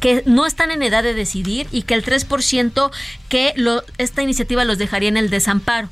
que no están en edad de decidir y que el 3% que lo, esta iniciativa los dejaría en el desamparo.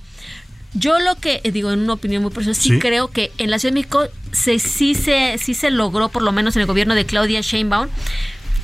Yo lo que eh, digo en una opinión muy personal, sí, Sí. creo que en la Ciudad de México se, sí, se, sí se logró, por lo menos en el gobierno de Claudia Sheinbaum,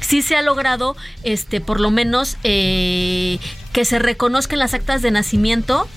sí se ha logrado, este, por lo menos, eh, que se reconozcan las actas de nacimiento.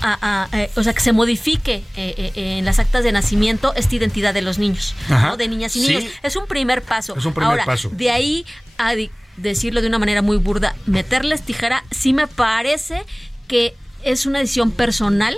a- a- eh, o sea, que se modifique eh, eh, en las actas de nacimiento esta identidad de los niños, Ajá. ¿no? de niñas y Sí. niños. Es un primer paso. Es un primer Ahora, paso. de ahí a decirlo de una manera muy burda, meterles tijera, sí me parece que es una decisión personal,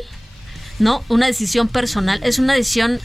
¿no? Una decisión personal, es una decisión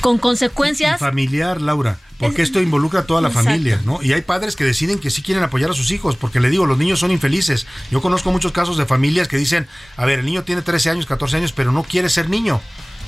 con consecuencias. y familiar, Laura. Porque esto involucra a toda la Exacto. familia, ¿no? Y hay padres que deciden que sí quieren apoyar a sus hijos, porque le digo, los niños son infelices. Yo conozco muchos casos de familias que dicen, a ver, el niño tiene 13 años, 14 años, pero no quiere ser niño.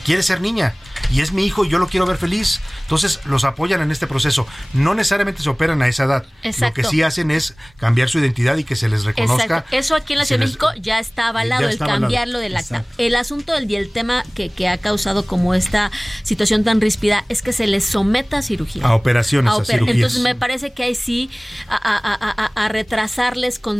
Quiere ser niña y es mi hijo y yo lo quiero ver feliz. Entonces los apoyan en este proceso. No necesariamente se operan a esa edad. Exacto. Lo que sí hacen es cambiar su identidad y que se les reconozca. Exacto. Eso aquí en la Ciudad de les- México ya está avalado, Ya el avalado. cambiarlo del acta. El asunto del, y el tema que, que ha causado como esta situación tan ríspida es que se les someta a cirugía. A operaciones, a oper- cirugías. Entonces me parece que ahí sí a, a- a- a- a retrasarles con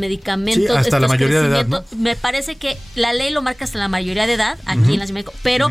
medicamentos. Sí, hasta la mayoría de edad. Me parece que la ley lo marca hasta la mayoría de edad aquí en la Ciudad de México, pero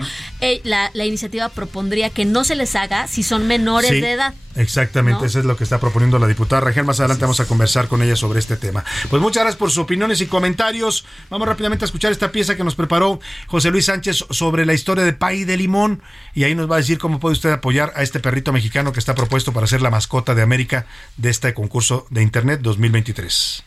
la, la iniciativa propondría que no se les haga si son menores Sí, de edad. Exactamente, ¿no? eso es lo que está proponiendo la diputada Rangel. Más adelante vamos a conversar con ella sobre este tema. Pues muchas gracias por sus opiniones y comentarios. Vamos rápidamente a escuchar esta pieza que nos preparó José Luis Sánchez sobre la historia de Pay de Limón. Y ahí nos va a decir cómo puede usted apoyar a este perrito mexicano que está propuesto para ser la mascota de América de este concurso de Internet 2023.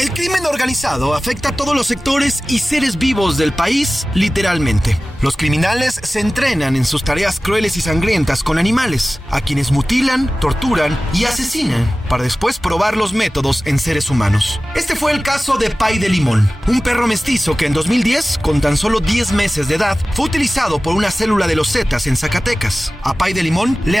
Crimen organizado afecta a todos los sectores y seres vivos del país, literalmente. Los criminales se entrenan en sus tareas crueles y sangrientas con animales, a quienes mutilan, torturan y asesinan, para después probar los métodos en seres humanos. Este fue el caso de Pai de Limón, un perro mestizo que en 2010, con tan solo 10 meses de edad, fue utilizado por una célula de los Zetas en Zacatecas. A Pai de Limón le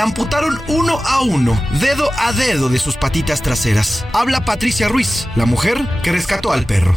amputaron uno a uno, dedo a dedo de sus patitas traseras. Habla Patricia Ruiz, la mujer que rescató al perro.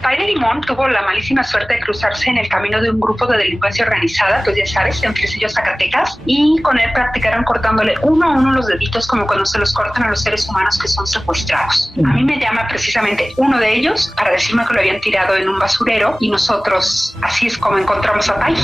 Pai de Limón tuvo la malísima suerte de cruzarse en el camino de un grupo de delincuencia organizada, pues ya sabes, en Fresillo, Zacatecas, y con él practicaron cortándole uno a uno los deditos como cuando se los cortan a los seres humanos que son secuestrados. A mí me llama precisamente uno de ellos para decirme que lo habían tirado en un basurero y nosotros, así es como encontramos a Pai.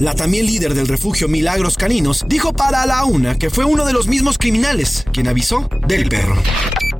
La también líder del refugio Milagros Caninos dijo para la una que fue uno de los mismos criminales quien avisó del perro.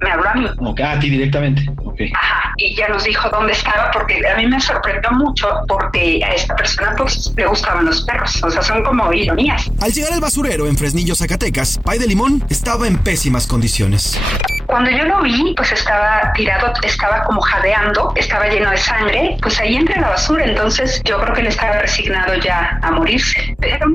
Me habló a mí. Ok, a ti directamente. Ok. Ajá, y ya nos dijo dónde estaba porque a mí me sorprendió mucho porque a esta persona pues le gustaban los perros, o sea, son como ironías. Al llegar al basurero en Fresnillo, Zacatecas, Pai de Limón estaba en pésimas condiciones. Cuando yo lo vi, pues estaba tirado, estaba como jadeando, estaba lleno de sangre, pues ahí entre la basura, entonces yo creo que él estaba resignado ya a morirse. Era un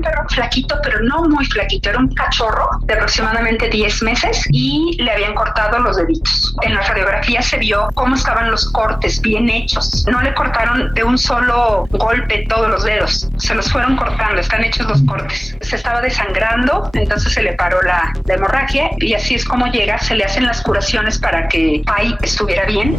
perro flaquito, pero no muy flaquito, era un cachorro de aproximadamente 10 meses y le habían cortado los deditos. En la radiografía se vio cómo estaban los cortes bien hechos. No le cortaron de un solo golpe todos los dedos, se los fueron cortando, están hechos los cortes. Se estaba desangrando, entonces se le paró la, la hemorragia y así es como llega, se le hacen las curaciones para que Pai estuviera bien.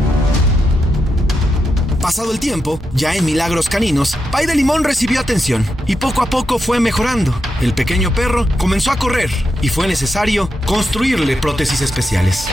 Pasado el tiempo, ya en Milagros Caninos, Pai de Limón recibió atención y poco a poco fue mejorando. El pequeño perro comenzó a correr y fue necesario construirle prótesis especiales.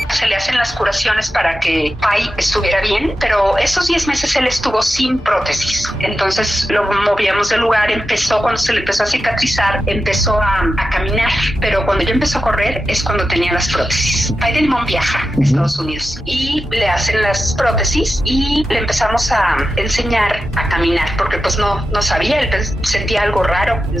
Se le hacen las curaciones para que Pai estuviera bien, pero esos 10 meses él estuvo sin prótesis. Entonces lo movíamos del lugar, empezó cuando se le empezó a cicatrizar, empezó a, a caminar, pero cuando ya empezó a correr es cuando tenía las prótesis. Pai de Limón viaja a Estados Unidos y le hacen las prótesis y le empezamos a enseñar a caminar porque pues no, no sabía, él sentía algo raro en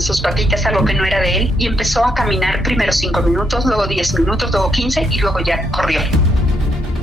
sus patitas, algo que no era de él y empezó a caminar primero 5 minutos, luego 10 minutos, luego 15 y luego ya corrió.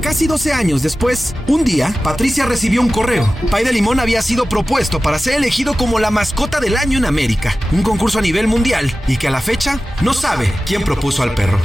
Casi 12 años después, un día, Patricia recibió un correo. Pai de Limón había sido propuesto para ser elegido como la mascota del año en América, un concurso a nivel mundial, y que a la fecha no sabe quién propuso al perro.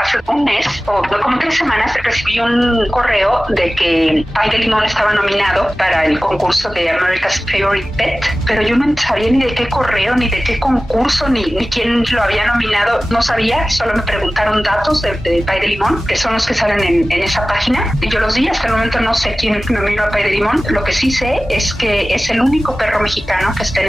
Hace un mes o como tres semanas recibí un correo de que Pai de Limón estaba nominado para el concurso de America's Favorite Pet, pero yo no sabía ni de qué correo, ni de qué concurso, ni, ni quién lo había nominado, no sabía, solo me preguntaron datos de, de Pai de Limón, que son los que salen en, en esa página, y yo los di, hasta el momento no sé quién nominó a Pai de Limón, lo que sí sé es que es el único perro mexicano que está en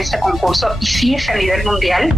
este concurso y sí es a nivel mundial.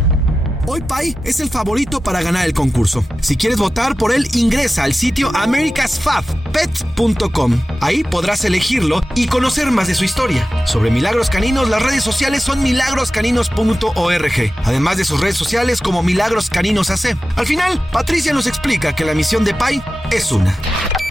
Hoy Pai es el favorito para ganar el concurso. Si quieres votar por él, ingresa al sitio americasfabpet.com. Ahí podrás elegirlo y conocer más de su historia. Sobre Milagros Caninos, las redes sociales son milagroscaninos.org, además de sus redes sociales como Milagros Caninos AC. Al final, Patricia nos explica que la misión de Pai es una.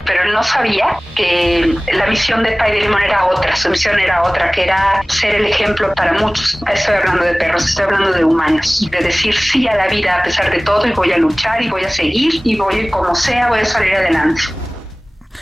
pero no sabía que la misión de Pai de Limón era otra, su misión era otra, que era ser el ejemplo para muchos. Estoy hablando de perros, estoy hablando de humanos, de decir sí a la vida a pesar de todo y voy a luchar y voy a seguir y voy como sea, voy a salir adelante.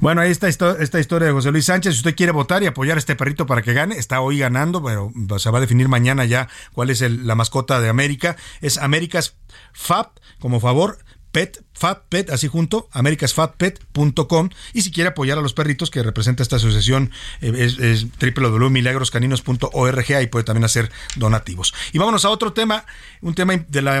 Bueno, ahí está esta historia de José Luis Sánchez. Si usted quiere votar y apoyar a este perrito para que gane, está hoy ganando, pero se va a definir mañana ya cuál es el- la mascota de América. Es Américas Fab, como favor, Pet, Fat Pet, así junto, americasfatpet.com y si quiere apoyar a los perritos que representa esta asociación eh, es, es www.milagroscaninos.org ahí puede también hacer donativos. Y vámonos a otro tema, un tema de la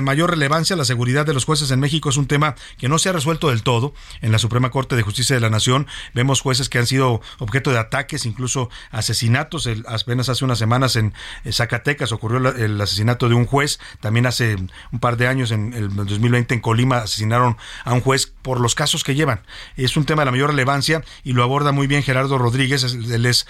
mayor relevancia, la seguridad de los jueces en México es un tema que no se ha resuelto del todo. En la Suprema Corte de Justicia de la Nación vemos jueces que han sido objeto de ataques, incluso asesinatos. Apenas hace unas semanas en eh, Zacatecas ocurrió el asesinato de un juez, también hace un par de años en el 2020 en Colima a un juez por los casos que llevan. Es un tema de la mayor relevancia y lo aborda muy bien Gerardo Rodríguez, él es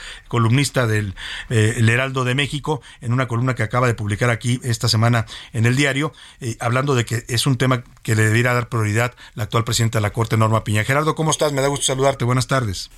columnista del eh, El Heraldo de México, en una columna que acaba de publicar aquí esta semana en el diario, eh, hablando de que es un tema que le debiera dar prioridad la actual presidenta de la Corte, Norma Piña. Gerardo, ¿cómo estás? Me da gusto saludarte. Buenas tardes.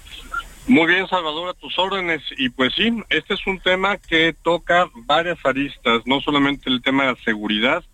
Muy bien, Salvador, a tus órdenes. Y pues sí, este es un tema que toca varias aristas, no solamente el tema de la seguridad,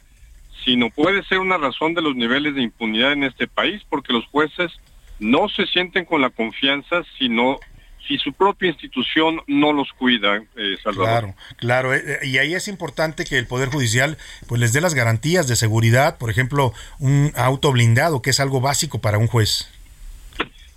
sino puede ser una razón de los niveles de impunidad en este país, porque los jueces no se sienten con la confianza, sino si su propia institución no los cuida, eh, Salvador. Claro, claro. eh, eh, Y ahí es importante que el Poder Judicial pues les dé las garantías de seguridad, por ejemplo, un auto blindado, que es algo básico para un juez.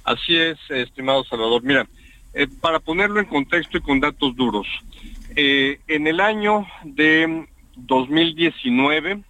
Así es, estimado Salvador. Mira, eh, para ponerlo en contexto y con datos duros, eh, en el año de 2019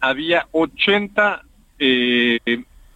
había 80 eh,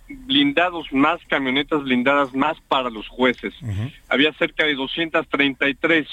blindados más, camionetas blindadas más para los jueces. Había cerca de 233.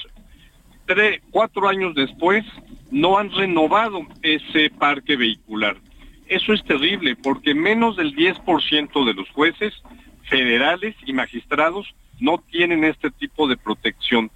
Tre- cuatro años después no han renovado ese parque vehicular. Eso es terrible porque menos del 10% de los jueces federales y magistrados no tienen este tipo de protección.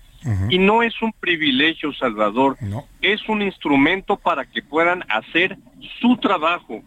Y no es un privilegio, Salvador, es un instrumento para que puedan hacer su trabajo,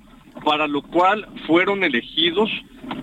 para lo cual fueron elegidos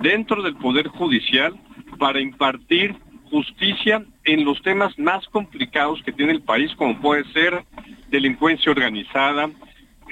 dentro del Poder Judicial para impartir justicia en los temas más complicados que tiene el país, como puede ser delincuencia organizada,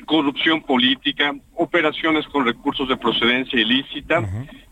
corrupción política, operaciones con recursos de procedencia ilícita.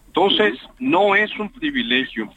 Entonces, no es un privilegio.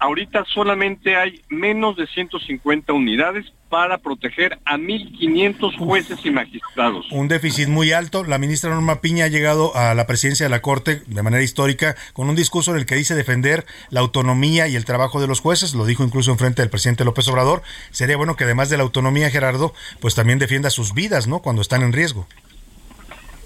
Ahorita solamente hay menos de 150 unidades para proteger a 1.500 jueces y magistrados. Un déficit muy alto. La ministra Norma Piña ha llegado a la presidencia de la Corte de manera histórica con un discurso en el que dice defender la autonomía y el trabajo de los jueces. Lo dijo incluso en frente del presidente López Obrador. Sería bueno que además de la autonomía, Gerardo, pues también defienda sus vidas, ¿no? Cuando están en riesgo.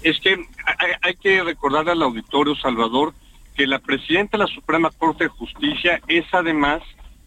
Es que hay, hay que recordar al auditorio Salvador que la presidenta de la Suprema Corte de Justicia es además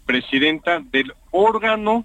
presidenta del órgano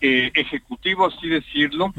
eh, ejecutivo, así decirlo,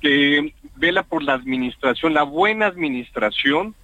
que vela por la administración, la buena administración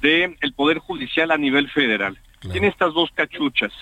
del Poder Judicial a nivel federal. Tiene estas dos cachuchas.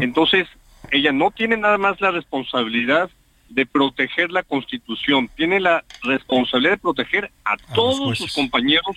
Entonces, ella no tiene nada más la responsabilidad de proteger la Constitución, tiene la responsabilidad de proteger a, todos sus compañeros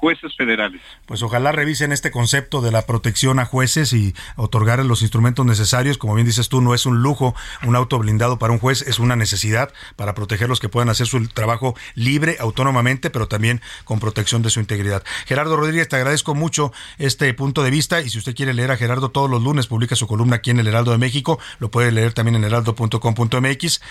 jueces federales. Pues ojalá revisen este concepto de la protección a jueces y otorgar los instrumentos necesarios. Como bien dices tú, no es un lujo un auto blindado para un juez, es una necesidad para protegerlos que puedan hacer su trabajo libre, autónomamente, pero también con protección de su integridad. Gerardo Rodríguez, te agradezco mucho este punto de vista y si usted quiere leer a Gerardo todos los lunes, publica su columna aquí en el Heraldo de México, lo puede leer también en heraldo.com.mx.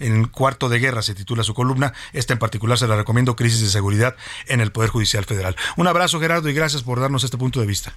En Cuarto de Guerra se titula su columna. Esta en particular se la recomiendo, Crisis de Seguridad en el Poder Judicial Federal. Un abrazo, Gerardo, y gracias por darnos este punto de vista.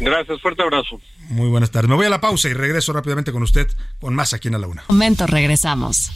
Gracias, fuerte abrazo. Muy buenas tardes. Me voy a la pausa y regreso rápidamente con usted con más aquí en A la Una. Momento, regresamos.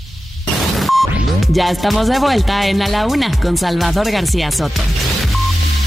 Ya estamos de vuelta en A la Una con Salvador García Soto.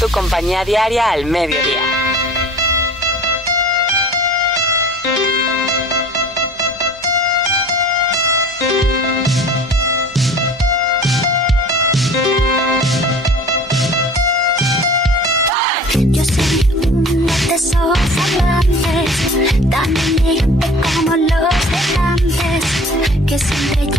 Tu compañía diaria al mediodía.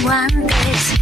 Llevan guantes.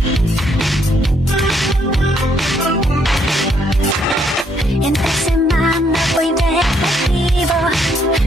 Entre semana voy deportivo,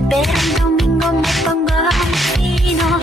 pero el domingo me pongo fino,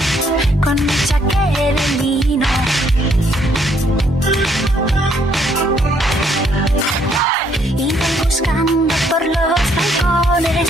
con mi chaqueta de lino. Y voy buscando por los balcones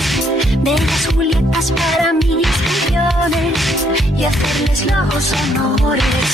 bellas Julietas para mis campeones y hacerles los honores.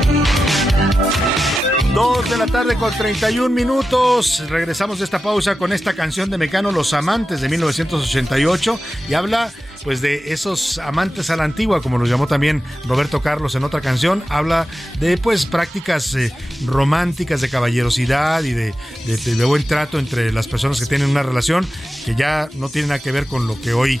La tarde con 31 minutos. Regresamos de esta pausa con esta canción de Mecano Los Amantes de 1988 y habla pues de esos amantes a la antigua, como los llamó también Roberto Carlos en otra canción, habla de pues prácticas eh, románticas de caballerosidad y de, de- buen trato entre las personas que tienen una relación que ya no tiene nada que ver con lo que hoy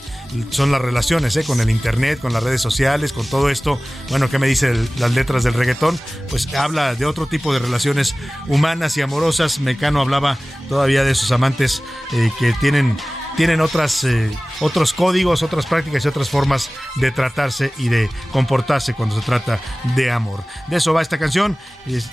son las relaciones, eh, con el internet, con las redes sociales, con todo esto. Bueno, ¿qué me dicen las letras del reggaetón? Pues habla de otro tipo de relaciones humanas y amorosas. Mecano hablaba todavía de esos amantes eh, que tienen tienen otras, eh, otros códigos, otras prácticas y otras formas de tratarse y de comportarse cuando se trata de amor. De eso va esta canción,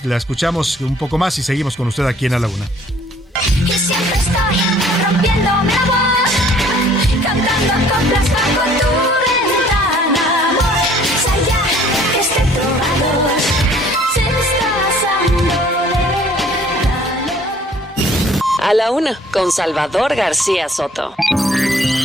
la escuchamos un poco más y seguimos con usted aquí en la Una. Y siempre estoy rompiéndome la voz, A la una, con Salvador García Soto.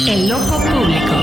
El ojo público.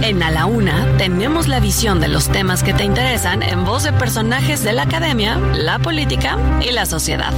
En A la Una tenemos la visión de los temas que te interesan en voz de personajes de la academia, la política y la sociedad.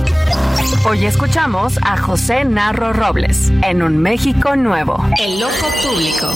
Hoy escuchamos a José Narro Robles en Un México Nuevo. El ojo público.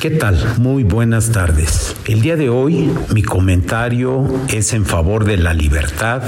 ¿Qué tal? Muy buenas tardes. El día de hoy mi comentario es en favor de la libertad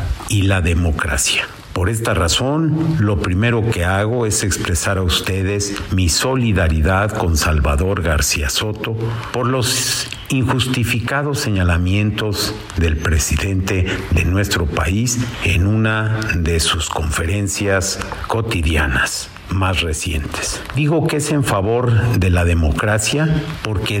y la democracia. Por esta razón, lo primero que hago es expresar a ustedes mi solidaridad con Salvador García Soto por los injustificados señalamientos del presidente de nuestro país en una de sus conferencias cotidianas más recientes. Digo que es en favor de la democracia porque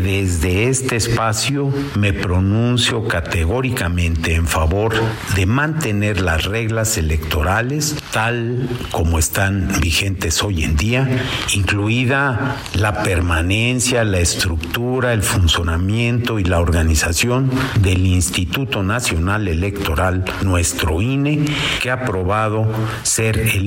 desde este espacio me pronuncio categóricamente en favor de mantener las reglas electorales tal como están vigentes hoy en día, incluida la permanencia, la estructura, el funcionamiento y la organización del Instituto Nacional Electoral, nuestro INE, que ha aprobado ser el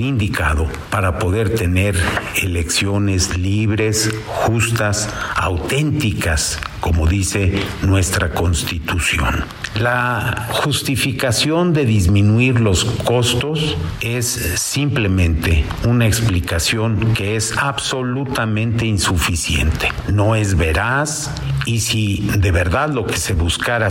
indicado para poder tener elecciones libres, justas, auténticas, como dice nuestra Constitución. La justificación de disminuir los costos es simplemente una explicación que es absolutamente insuficiente. No es veraz y si de verdad lo que se buscara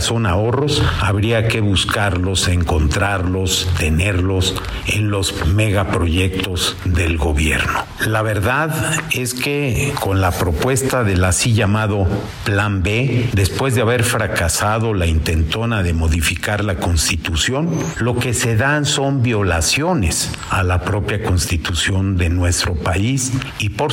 son ahorros, habría que buscarlos, encontrarlos, tenerlos en los megaproyectos del gobierno. La verdad es que con la propuesta del así llamado Plan B, después de haber fracasado la intentona de modificar la Constitución, lo que se dan son violaciones a la propia Constitución de nuestro país y por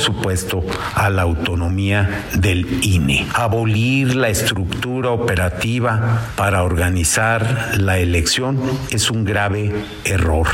supuesto a la autonomía del INE. Abolir la estructura operativa para organizar la elección es un grave error.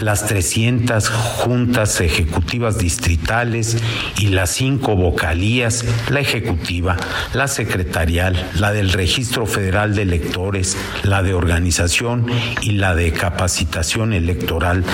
Las 300 juntas ejecutivas distritales y las cinco vocalías, la ejecutiva, la secretarial, la del Registro Federal de Electores, la de organización y la de capacitación electoral,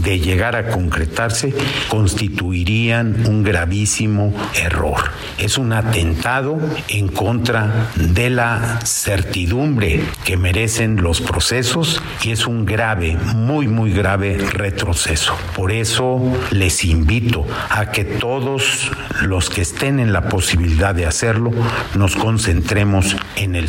de llegar a concretarse, constituirían un gravísimo error. Es un atentado en contra de la certidumbre que merecen los procesos y es un grave, muy, muy grave retroceso. Por eso les invito a que todos los que estén en la posibilidad de hacerlo nos concentremos en el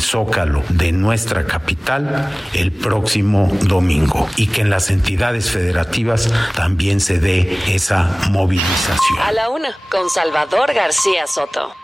zócalo de nuestra capital el próximo domingo y que en las entidades federativas también se dé esa movilización. A la una, con Salvador García Soto.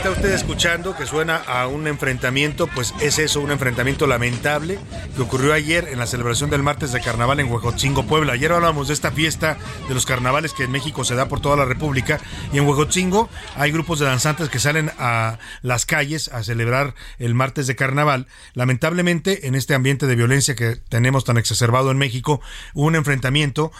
Está usted escuchando, que suena a un enfrentamiento, pues es eso, un enfrentamiento lamentable que ocurrió ayer en la celebración del martes de carnaval en Huejotzingo, Puebla. Ayer hablábamos de esta fiesta de los carnavales que en México se da por toda la República y en Huejotzingo hay grupos de danzantes que salen a las calles a celebrar el martes de carnaval. Lamentablemente, en este ambiente de violencia que tenemos tan exacerbado en México, hubo un enfrentamiento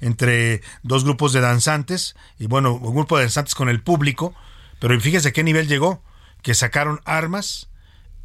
entre dos grupos de danzantes y bueno, un grupo de danzantes con el público pero fíjese qué nivel llegó, que sacaron armas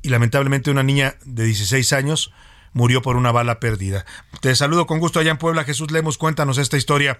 y lamentablemente una niña de 16 años murió por una bala perdida. Te saludo con gusto allá en Puebla. Jesús Lemos, cuéntanos esta historia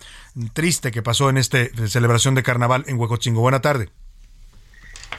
triste que pasó en esta celebración de carnaval en Huecochingo. Buena tarde.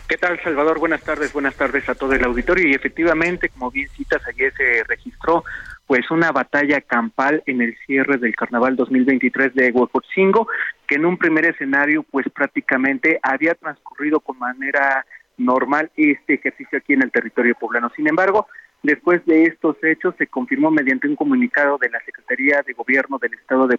¿Qué tal, Salvador? Buenas tardes, buenas tardes a todo el auditorio. Y efectivamente, como bien citas, ayer se registró pues una batalla campal en el cierre del Carnaval 2023 de Huejotzingo, que en un primer escenario pues prácticamente había transcurrido con manera normal este ejercicio aquí en el territorio poblano. Sin embargo, después de estos hechos se confirmó mediante un comunicado de la Secretaría de Gobierno del Estado de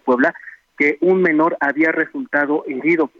Puebla que un menor había resultado herido.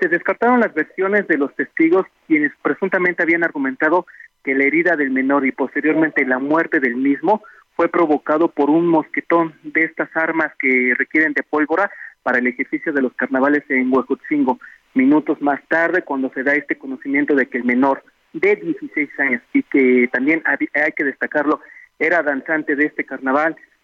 Se descartaron las versiones de los testigos quienes presuntamente habían argumentado que la herida del menor y posteriormente la muerte del mismo fue provocado por un mosquetón de estas armas que requieren de pólvora para el ejercicio de los carnavales en Huejotzingo. Minutos más tarde, cuando se da este conocimiento de que el menor de 16 años y que también hay que destacarlo, era danzante de este carnaval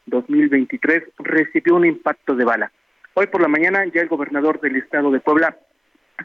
2023, recibió un impacto de bala. Hoy por la mañana ya el gobernador del estado de Puebla,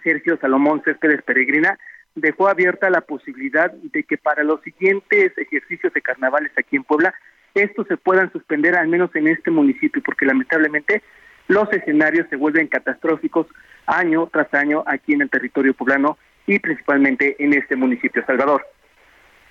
Sergio Salomón Céspedes Peregrina, dejó abierta la posibilidad de que para los siguientes ejercicios de carnavales aquí en Puebla, estos se puedan suspender al menos en este municipio, porque lamentablemente los escenarios se vuelven catastróficos año tras año aquí en el territorio poblano y principalmente en este municipio, Salvador.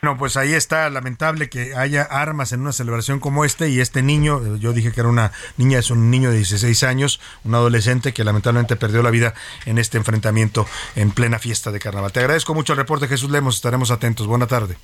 Bueno, pues ahí está lamentable que haya armas en una celebración como este y este niño, yo dije que era una niña, es un niño de 16 años, un adolescente que lamentablemente perdió la vida en este enfrentamiento en plena fiesta de carnaval. Te agradezco mucho el reporte, Jesús Lemos, estaremos atentos. Buena tarde.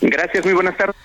Gracias, muy buenas tardes.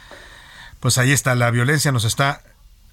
Pues ahí está, la violencia nos está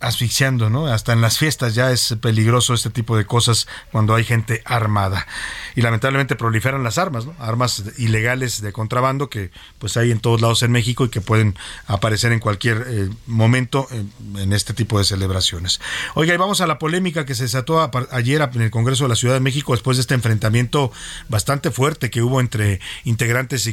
asfixiando, ¿no? Hasta en las fiestas ya es peligroso este tipo de cosas cuando hay gente armada. Y lamentablemente proliferan las armas, ¿no? Armas ilegales de contrabando que pues hay en todos lados en México y que pueden aparecer en cualquier eh, momento en, este tipo de celebraciones. Oiga, y vamos a la polémica que se desató a ayer en el Congreso de la Ciudad de México después de este enfrentamiento bastante fuerte que hubo entre integrantes y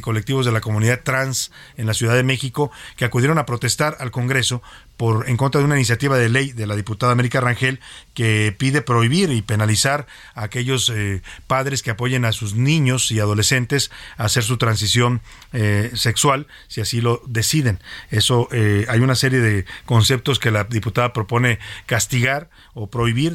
colectivos de la comunidad trans en la Ciudad de México que acudieron a protestar al Congreso por en contra de una iniciativa de ley de la diputada América Rangel que pide prohibir y penalizar a aquellos eh, padres que apoyen a sus niños y adolescentes a hacer su transición eh, sexual si así lo deciden. Eso eh, hay una serie de conceptos que la diputada propone castigar o prohibir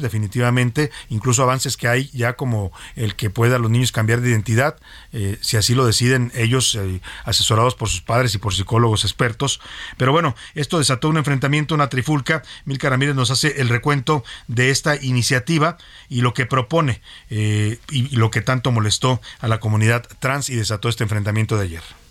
definitivamente, incluso avances que hay ya como el que pueda los niños cambiar de identidad, eh, si así lo deciden ellos, asesorados por sus padres y por psicólogos expertos. Pero bueno, esto desató un enfrentamiento, una trifulca. Milka Ramírez nos hace el recuento de esta iniciativa y lo que propone eh, y, y lo que tanto molestó a la comunidad trans y desató este enfrentamiento de ayer.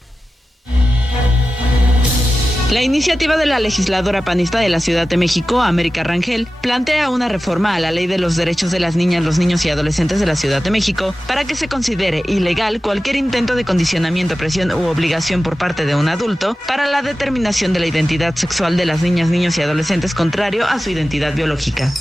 La iniciativa de la legisladora panista de la Ciudad de México, América Rangel, plantea una reforma a la ley de los derechos de las niñas, los niños y adolescentes de la Ciudad de México para que se considere ilegal cualquier intento de condicionamiento, presión u obligación por parte de un adulto para la determinación de la identidad sexual de las niñas, niños y adolescentes contrario a su identidad biológica.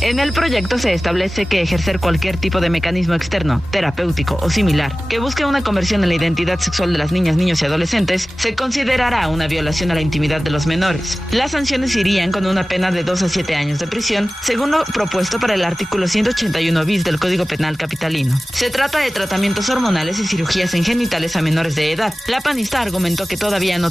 En el proyecto se establece que ejercer cualquier tipo de mecanismo externo, terapéutico o similar, que busque una conversión en la identidad sexual de las niñas, niños y adolescentes, se considerará una violación a la intimidad de los menores. Las sanciones irían con una pena de 2 a 7 años de prisión, según lo propuesto para el artículo 181 bis del Código Penal Capitalino. Se trata de tratamientos hormonales y cirugías en genitales a menores de edad. La panista argumentó que todavía no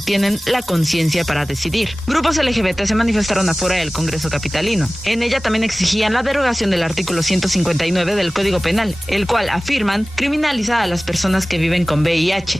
tienen la conciencia para decidir. Grupos LGBT se manifestaron afuera del Congreso Capitalino. En ella también exigían la derogación del artículo 159 del Código Penal, el cual afirman criminaliza a las personas que viven con VIH.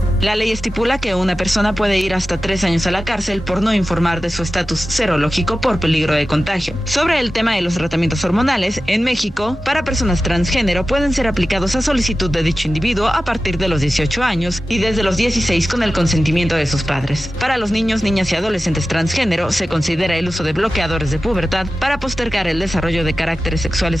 La ley estipula que una persona puede ir hasta tres años a la cárcel por no informar de su estatus serológico por peligro de contagio. Sobre el tema de los tratamientos hormonales, en México, para personas transgénero pueden ser aplicados a solicitud de dicho individuo a partir de los 18 años y desde los 16 con el consentimiento de sus padres. Para los niños, niñas y adolescentes transgénero se considera el uso de bloqueadores de pubertad para postergar el desarrollo de caracteres sexuales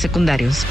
secundarios.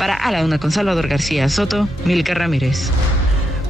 Para A la Una con Salvador García Soto, Milka Ramírez.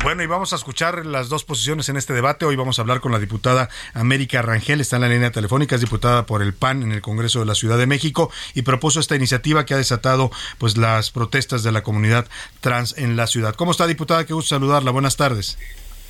Bueno, y vamos a escuchar las dos posiciones en este debate. Hoy vamos a hablar con la diputada América Rangel, está en la línea telefónica, es diputada por el PAN en el Congreso de la Ciudad de México y propuso esta iniciativa que ha desatado pues las protestas de la comunidad trans en la ciudad. ¿Cómo está, diputada? Qué gusto saludarla. Buenas tardes.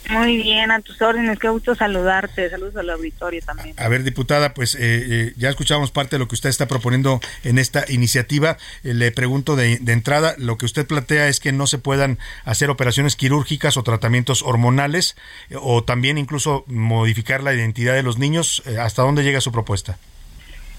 Muy bien, a tus órdenes, qué gusto saludarte, saludos al auditorio también. A ver, diputada, pues eh, eh, ya escuchamos parte de lo que usted está proponiendo en esta iniciativa. Eh, le pregunto de, de entrada, lo que usted plantea es que no se puedan hacer operaciones quirúrgicas o tratamientos hormonales eh, o también incluso modificar la identidad de los niños. Eh, ¿Hasta dónde llega su propuesta?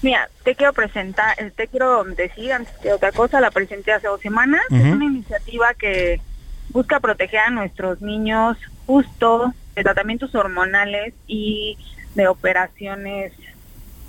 Mira, te quiero presentar, te quiero decir antes que otra cosa, la presenté hace dos semanas, es una iniciativa que busca proteger a nuestros niños justo de tratamientos hormonales y de operaciones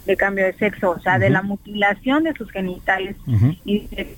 de cambio de sexo, o sea, de la mutilación de sus genitales y de-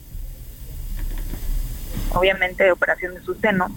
obviamente de operación de su seno.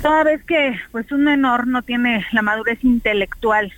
Toda vez que pues un menor no tiene la madurez intelectual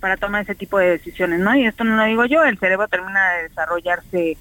para tomar ese tipo de decisiones, ¿no? Y esto no lo digo yo, el cerebro termina de desarrollarse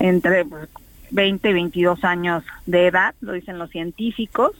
entre pues, 20 y 22 años de edad, lo dicen los científicos.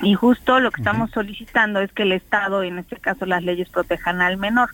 Y justo lo que estamos solicitando es que el Estado, y en este caso las leyes, protejan al menor.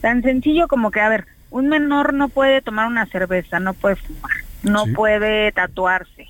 Tan sencillo como que, a ver, un menor no puede tomar una cerveza, no puede fumar, no puede tatuarse,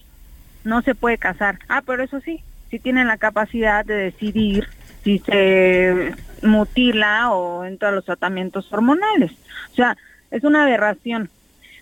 no se puede casar. Ah, pero eso sí, sí tienen la capacidad de decidir si se mutila o entra a los tratamientos hormonales. O sea, es una aberración.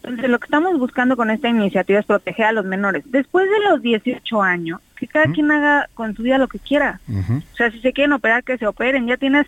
Entonces, lo que estamos buscando con esta iniciativa es proteger a los menores. Después de los 18 años, que cada quien haga con su vida lo que quiera. O sea, si se quieren operar, que se operen. Ya tienes,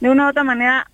de una u otra manera,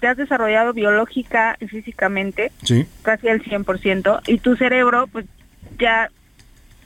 te has desarrollado biológica y físicamente, Sí. casi al 100%, y tu cerebro, pues ya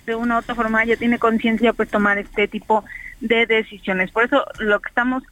de una u otra forma ya tiene conciencia, pues tomar este tipo de decisiones. Por eso lo que estamos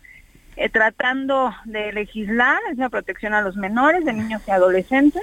eh, tratando de legislar es protección a los menores, de niños y adolescentes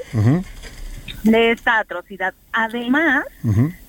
de esta atrocidad. Además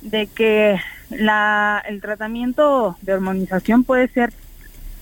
de que la, el tratamiento de hormonización puede ser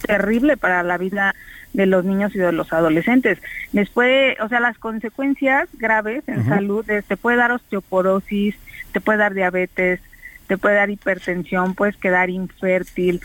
terrible para la vida de los niños y de los adolescentes. Les puede, o sea, las consecuencias graves en salud es, te puede dar osteoporosis, te puede dar diabetes, te puede dar hipertensión, puedes quedar infértil.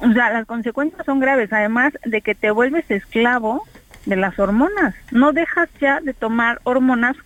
O sea, las consecuencias son graves, además de que te vuelves esclavo de las hormonas. No dejas ya de tomar hormonas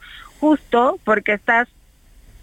justo porque estás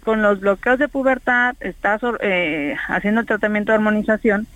con los bloqueos de pubertad, estás eh, haciendo tratamiento de hormonización,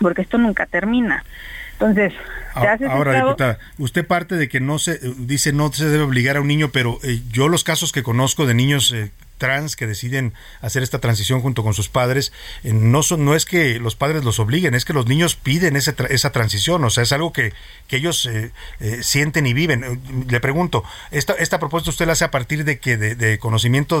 porque esto nunca termina. Entonces, Ahora, diputada, usted parte de que no se dice no se debe obligar a un niño, pero eh, yo los casos que conozco de niños eh, trans que deciden hacer esta transición junto con sus padres, eh, no son no es que los padres los obliguen, es que los niños piden ese tra- esa transición, o sea, es algo que, que ellos eh, eh, sienten y viven. Eh, Le pregunto, ¿esta, esta propuesta usted la hace a partir de que de, de conocimiento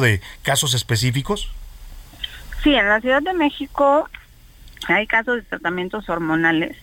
de casos específicos? Sí, en la Ciudad de México hay casos de tratamientos hormonales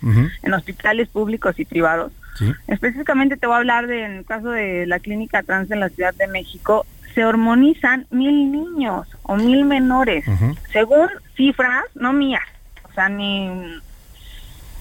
en hospitales públicos y privados. Sí. Específicamente te voy a hablar del el caso de la clínica trans en la Ciudad de México. Se hormonizan mil niños o mil menores, según cifras, no mías, o sea, ni,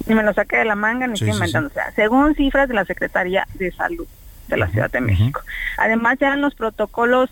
ni me lo saqué de la manga ni Sí, estoy sí, inventando, o sea, según cifras de la Secretaría de Salud de la Ciudad de México. Además, ya en los protocolos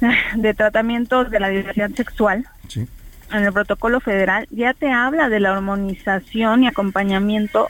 de tratamientos de la diversidad sexual, en el protocolo federal ya te habla de la hormonización y acompañamiento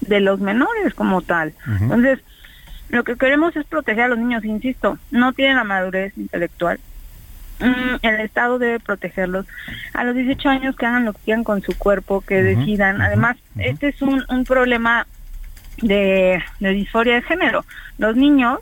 de los menores como tal. Entonces, lo que queremos es proteger a los niños, insisto, no tienen la madurez intelectual. Mm, el Estado debe protegerlos. A los 18 años que hagan lo que quieran con su cuerpo, que decidan. Además, este es un, un problema de, de disforia de género. Los niños,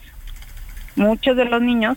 muchos de los niños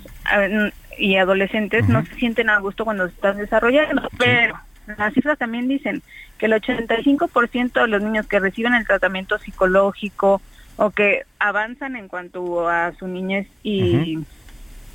y adolescentes no se sienten a gusto cuando se están desarrollando, pero las cifras también dicen que el 85% de los niños que reciben el tratamiento psicológico o que avanzan en cuanto a su niñez y,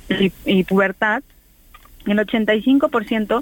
y, y pubertad, el 85%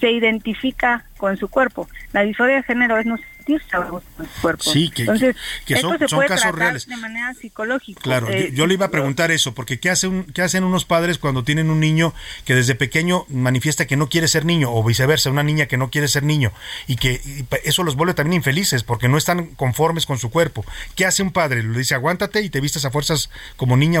se identifica con su cuerpo. La disforia de género es no su cuerpo. Sí, que- Entonces, que son- se son puede casos reales. de manera psicológica. Claro, Eh, yo, yo le iba a preguntar eso, porque ¿qué, hace un, ¿qué hacen unos padres cuando tienen un niño que desde pequeño manifiesta que no quiere ser niño, o viceversa, una niña que no quiere ser niño, y que y eso los vuelve también infelices porque no están conformes con su cuerpo? ¿Qué hace un padre? ¿Le dice aguántate y te vistes a fuerzas como niña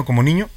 o como niño?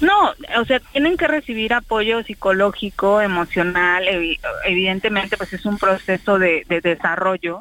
No, o sea, tienen que recibir apoyo psicológico, emocional, evi- evidentemente pues es un proceso de, de desarrollo,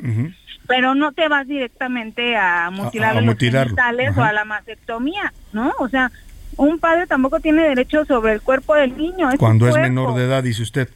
pero no te vas directamente a mutilar a los genitales o a la mastectomía, ¿no? O sea, un padre tampoco tiene derecho sobre el cuerpo del niño. Es Cuando es menor de edad, dice usted.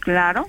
Claro.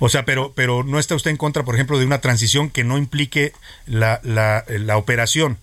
O sea, pero, pero no está usted en contra, por ejemplo, de una transición que no implique la, la, la operación.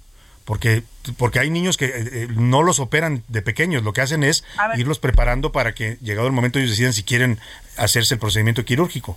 Porque, porque hay niños que eh, eh, no los operan de pequeños, lo que hacen es irlos preparando para que, llegado el momento, ellos decidan si quieren hacerse el procedimiento quirúrgico.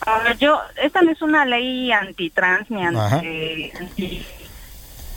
A ver, yo, esta no es una ley antitrans ni anti... anti-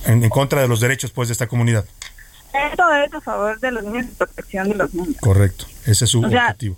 En, en contra de los derechos, pues, de esta comunidad. Esto es a favor de los niños y protección de los niños. Correcto. Ese es su O sea, objetivo.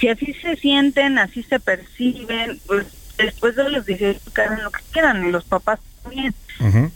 si así se sienten, así se perciben, pues después de los 18 que hagan lo que quieran y los papás también. Pe-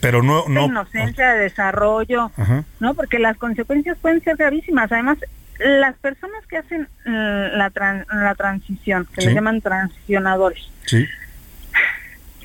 Pero no, no, inocencia, de desarrollo, Ajá. ¿no? Porque las consecuencias pueden ser gravísimas. Además, las personas que hacen eh, la, tran- la transición, que Sí. les llaman transicionadores, sí,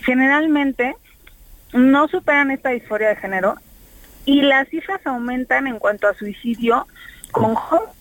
generalmente no superan esta disforia de género y las cifras aumentan en cuanto a suicidio con jóvenes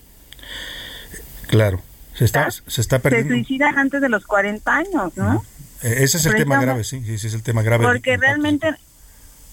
claro. Se está, se está se perdiendo. suicidan antes de los 40 años, ¿no? Eh, Ese es el tema grave, sí, sí, ese es el tema grave. Porque realmente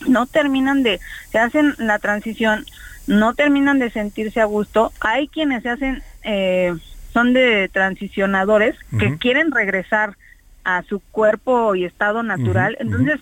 no terminan de, se hacen la transición, no terminan de sentirse a gusto. Hay quienes se hacen, eh, son de transicionadores que quieren regresar a su cuerpo y estado natural. Entonces,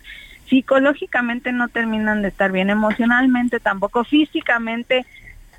psicológicamente no terminan de estar bien, emocionalmente tampoco, físicamente.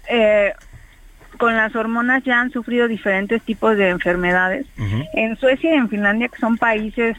Eh, con las hormonas ya han sufrido diferentes tipos de enfermedades. En Suecia y en Finlandia, que son países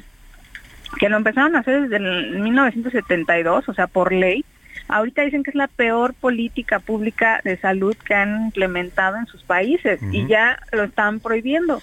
que lo empezaron a hacer desde el 1972, o sea, por ley, ahorita dicen que es la peor política pública de salud que han implementado en sus países y ya lo están prohibiendo.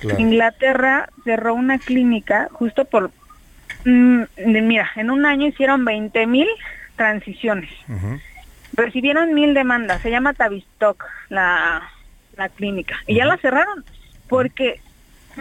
Claro. Inglaterra cerró una clínica justo por, mm, mira, en un año hicieron 20 mil transiciones. Recibieron mil demandas, se llama Tavistock la, la clínica, y ya la cerraron, porque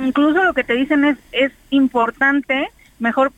incluso lo que te dicen es, es importante, mejor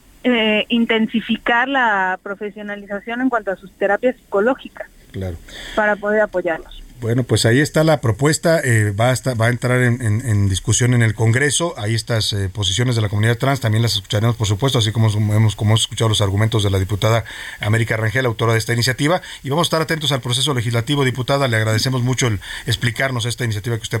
eh, intensificar la profesionalización en cuanto a sus terapias psicológicas Claro. para poder apoyarlos. Bueno, pues ahí está la propuesta, eh, va, a estar- va a entrar en, en- en discusión en el Congreso, ahí estas eh, posiciones de la comunidad trans también las escucharemos, por supuesto, así como hemos, como hemos escuchado los argumentos de la diputada América Rangel, autora de esta iniciativa, y vamos a estar atentos al proceso legislativo, diputada, le agradecemos mucho el explicarnos esta iniciativa que usted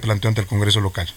planteó ante el Congreso local.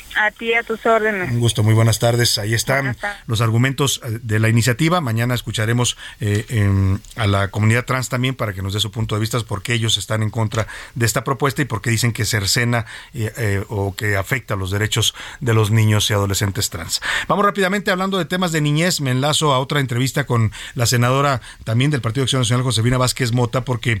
A ti, a tus órdenes. Un gusto, muy buenas tardes. Ahí están los argumentos eh, de la iniciativa. Mañana escucharemos eh, em, a la comunidad trans también para que nos dé su punto de vista por qué ellos están en contra de esta propuesta y por qué dicen que cercena eh, eh, o que afecta los derechos de los niños y adolescentes trans. Vamos rápidamente hablando de temas de niñez. Me enlazo a otra entrevista con la senadora también del Partido de Acción Nacional, Josefina Vázquez Mota, porque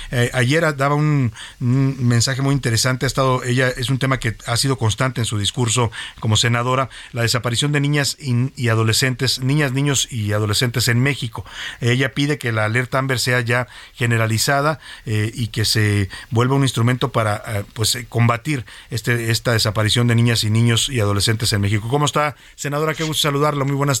ayer daba un, un mensaje muy interesante. Ha estado, ella es un tema que ha sido constante en su discurso como senadora, la desaparición de niñas y, adolescentes, niñas, niños y adolescentes en México. Ella pide que la alerta Amber sea ya generalizada eh, y que se vuelva un instrumento para eh, pues eh, combatir este, esta desaparición de niñas y niños y adolescentes en México. ¿Cómo está, senadora? Qué gusto saludarla. Muy buenas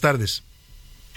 tardes.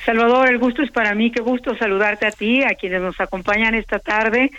Salvador, el gusto es para mí, qué gusto saludarte a ti, a quienes nos acompañan esta tarde.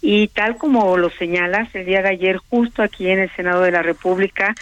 Y tal como lo señalas, el día de ayer, justo aquí en el Senado de la República,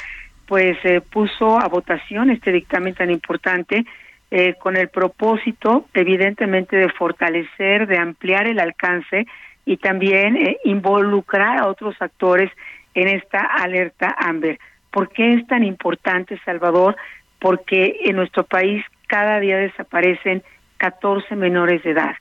pues eh, puso a votación este dictamen tan importante eh, con el propósito, evidentemente, de fortalecer, de ampliar el alcance y también eh, involucrar a otros actores en esta alerta Amber. ¿Por qué es tan importante, Salvador? Porque en nuestro país cada día desaparecen 14 menores de edad.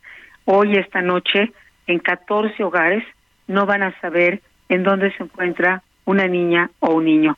Hoy, esta noche, en 14 hogares no van a saber en dónde se encuentra una niña o un niño.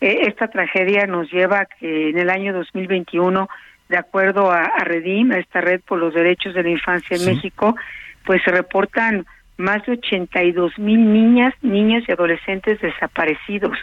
Eh, esta tragedia nos lleva a que en el año 2021, de acuerdo a, a Redim, a esta red por los derechos de la infancia en Sí. México, pues se reportan más de 82 mil niñas, niños y adolescentes desaparecidos.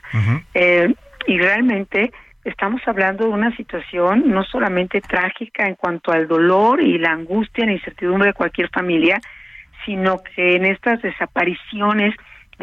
Eh, y realmente estamos hablando de una situación no solamente trágica en cuanto al dolor y la angustia, la incertidumbre de cualquier familia, sino que en estas desapariciones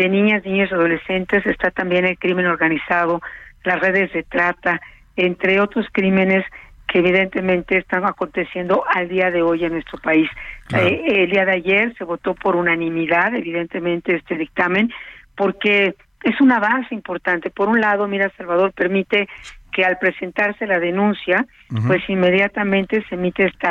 de niñas, niños y adolescentes está también el crimen organizado, las redes de trata, entre otros crímenes que evidentemente están aconteciendo al día de hoy en nuestro país. Claro. Eh, el día de ayer se votó por unanimidad, evidentemente, este dictamen, porque es un avance importante. Por un lado, mira, Salvador, permite que al presentarse la denuncia, pues inmediatamente se emite esta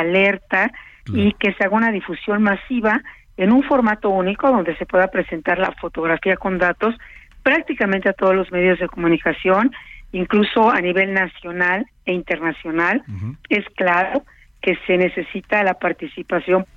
alerta y que se haga una difusión masiva en un formato único donde se pueda presentar la fotografía con datos prácticamente a todos los medios de comunicación, incluso a nivel nacional e internacional. Es claro que se necesita la participación de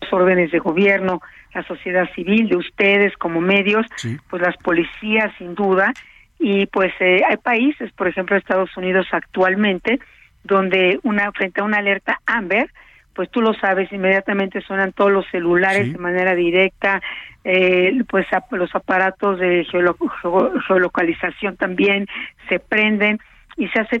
los órdenes de gobierno, la sociedad civil, de ustedes como medios, pues las policías sin duda, y pues eh, hay países, por ejemplo Estados Unidos actualmente, donde una frente a una alerta Amber, pues tú lo sabes, inmediatamente suenan todos los celulares Sí. de manera directa, eh, pues los aparatos de geolo- geo- geolocalización también se prenden y se hace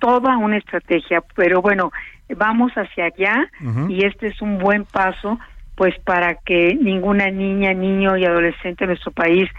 toda una estrategia, pero bueno, vamos hacia allá y este es un buen paso pues para que ninguna niña, niño y adolescente en nuestro país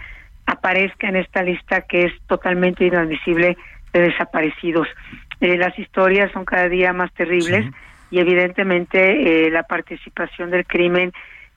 aparezca en esta lista que es totalmente inadmisible de desaparecidos. Eh, las historias son cada día más terribles y evidentemente eh, la participación del crimen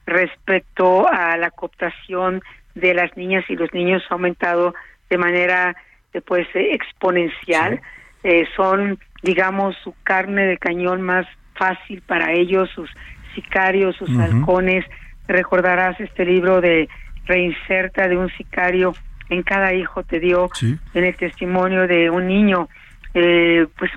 respecto a la cooptación de las niñas y los niños ha aumentado de manera eh, pues eh, exponencial. Eh, son, digamos, su carne de cañón más fácil para ellos, sus sicarios, sus halcones. Recordarás este libro de Reinserta de un sicario en cada hijo te dio en el testimonio de un niño, eh, pues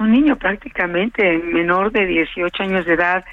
un niño prácticamente menor de 18 años de edad,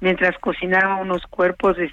mientras cocinaba unos cuerpos, de-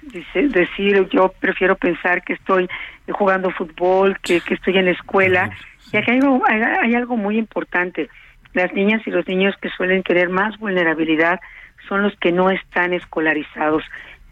decir yo prefiero pensar que estoy jugando fútbol, que, que estoy en la escuela. Y aquí hay algo, hay, hay algo muy importante. Las niñas y los niños que suelen tener más vulnerabilidad son los que no están escolarizados.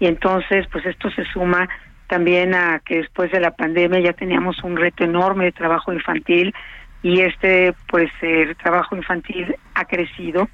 Y entonces, pues esto se suma también a que después de la pandemia ya teníamos un reto enorme de trabajo infantil y este, pues el trabajo infantil ha crecido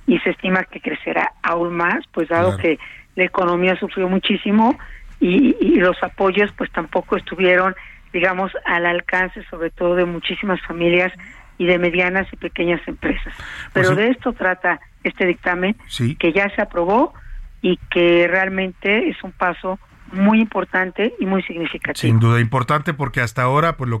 y se estima que crecerá aún más, pues dado Claro. que la economía sufrió muchísimo y, y los apoyos pues tampoco estuvieron, digamos, al alcance sobre todo de muchísimas familias y de medianas y pequeñas empresas. Pero Pues sí. de esto trata este dictamen Sí. que ya se aprobó y que realmente es un paso muy importante y muy significativo. Sin duda importante porque hasta ahora pues lo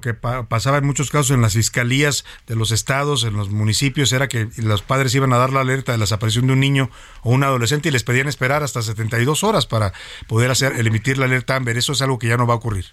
que pa- pasaba en muchos casos en las fiscalías de los estados, en los municipios era que los padres iban a dar la alerta de la desaparición de un niño o un adolescente y les pedían esperar hasta 72 horas para poder hacer el emitir la alerta Amber. Eso es algo que ya no va a ocurrir.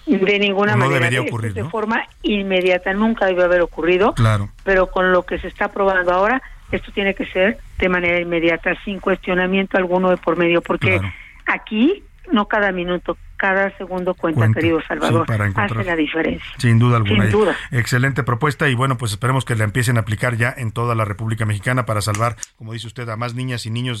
De ninguna no manera. debería ocurrir, de ¿no? forma inmediata, nunca debió haber ocurrido, Claro. pero con lo que se está aprobando ahora, esto tiene que ser de manera inmediata, sin cuestionamiento alguno de por medio, porque aquí no cada minuto, cada segundo cuenta, Cuenta, querido Salvador, sí, hace la diferencia. Sin duda alguna. Sin duda. Excelente propuesta y bueno, pues esperemos que la empiecen a aplicar ya en toda la República Mexicana para salvar, como dice usted, a más niñas y niños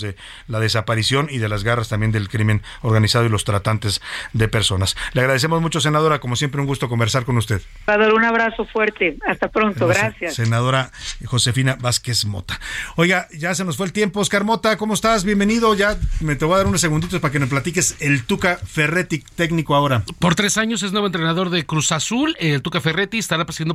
de la desaparición y de las garras también del crimen organizado y los tratantes de personas. Le agradecemos mucho, senadora, como siempre un gusto conversar con usted. Salvador, un abrazo fuerte. Hasta pronto. Gracias. Senadora Josefina Vázquez Mota. Oiga, ya se nos fue el tiempo. Oscar Mota, ¿cómo estás? Bienvenido. Ya me te voy a dar unos segunditos para que nos platiques el Tuca Ferretti técnico ahora. Por tres años es nuevo entrenador de Cruz Azul. El Tuca Ferretti estará siendo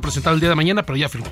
presentado el día de mañana, pero ya firmó.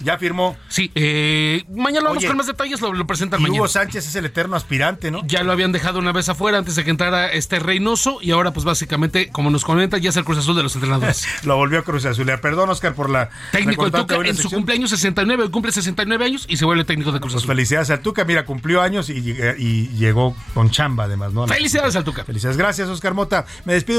¿Ya firmó? Sí, eh, mañana vamos Oye, con más detalles, lo, lo presentan mañana. Hugo Sánchez es el eterno aspirante, ¿no? Ya lo habían dejado una vez afuera antes de que entrara este Reynoso y ahora pues básicamente, como nos comenta, ya es el Cruz Azul de los entrenadores. Lo volvió a Cruz Azul. Perdón, Oscar, por la... técnico cortada Tuca en su cumpleaños 69, cumple 69 años y se vuelve técnico de Cruz Pues Azul. felicidades al Tuca. Mira, cumplió años y, y llegó con chamba además, ¿no? Felicidades al Tuca. Felicidades. Gracias, Oscar Mota. Me despido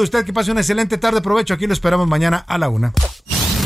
de usted. Que pase una excelente tarde. Provecho. Aquí lo esperamos mañana a la una.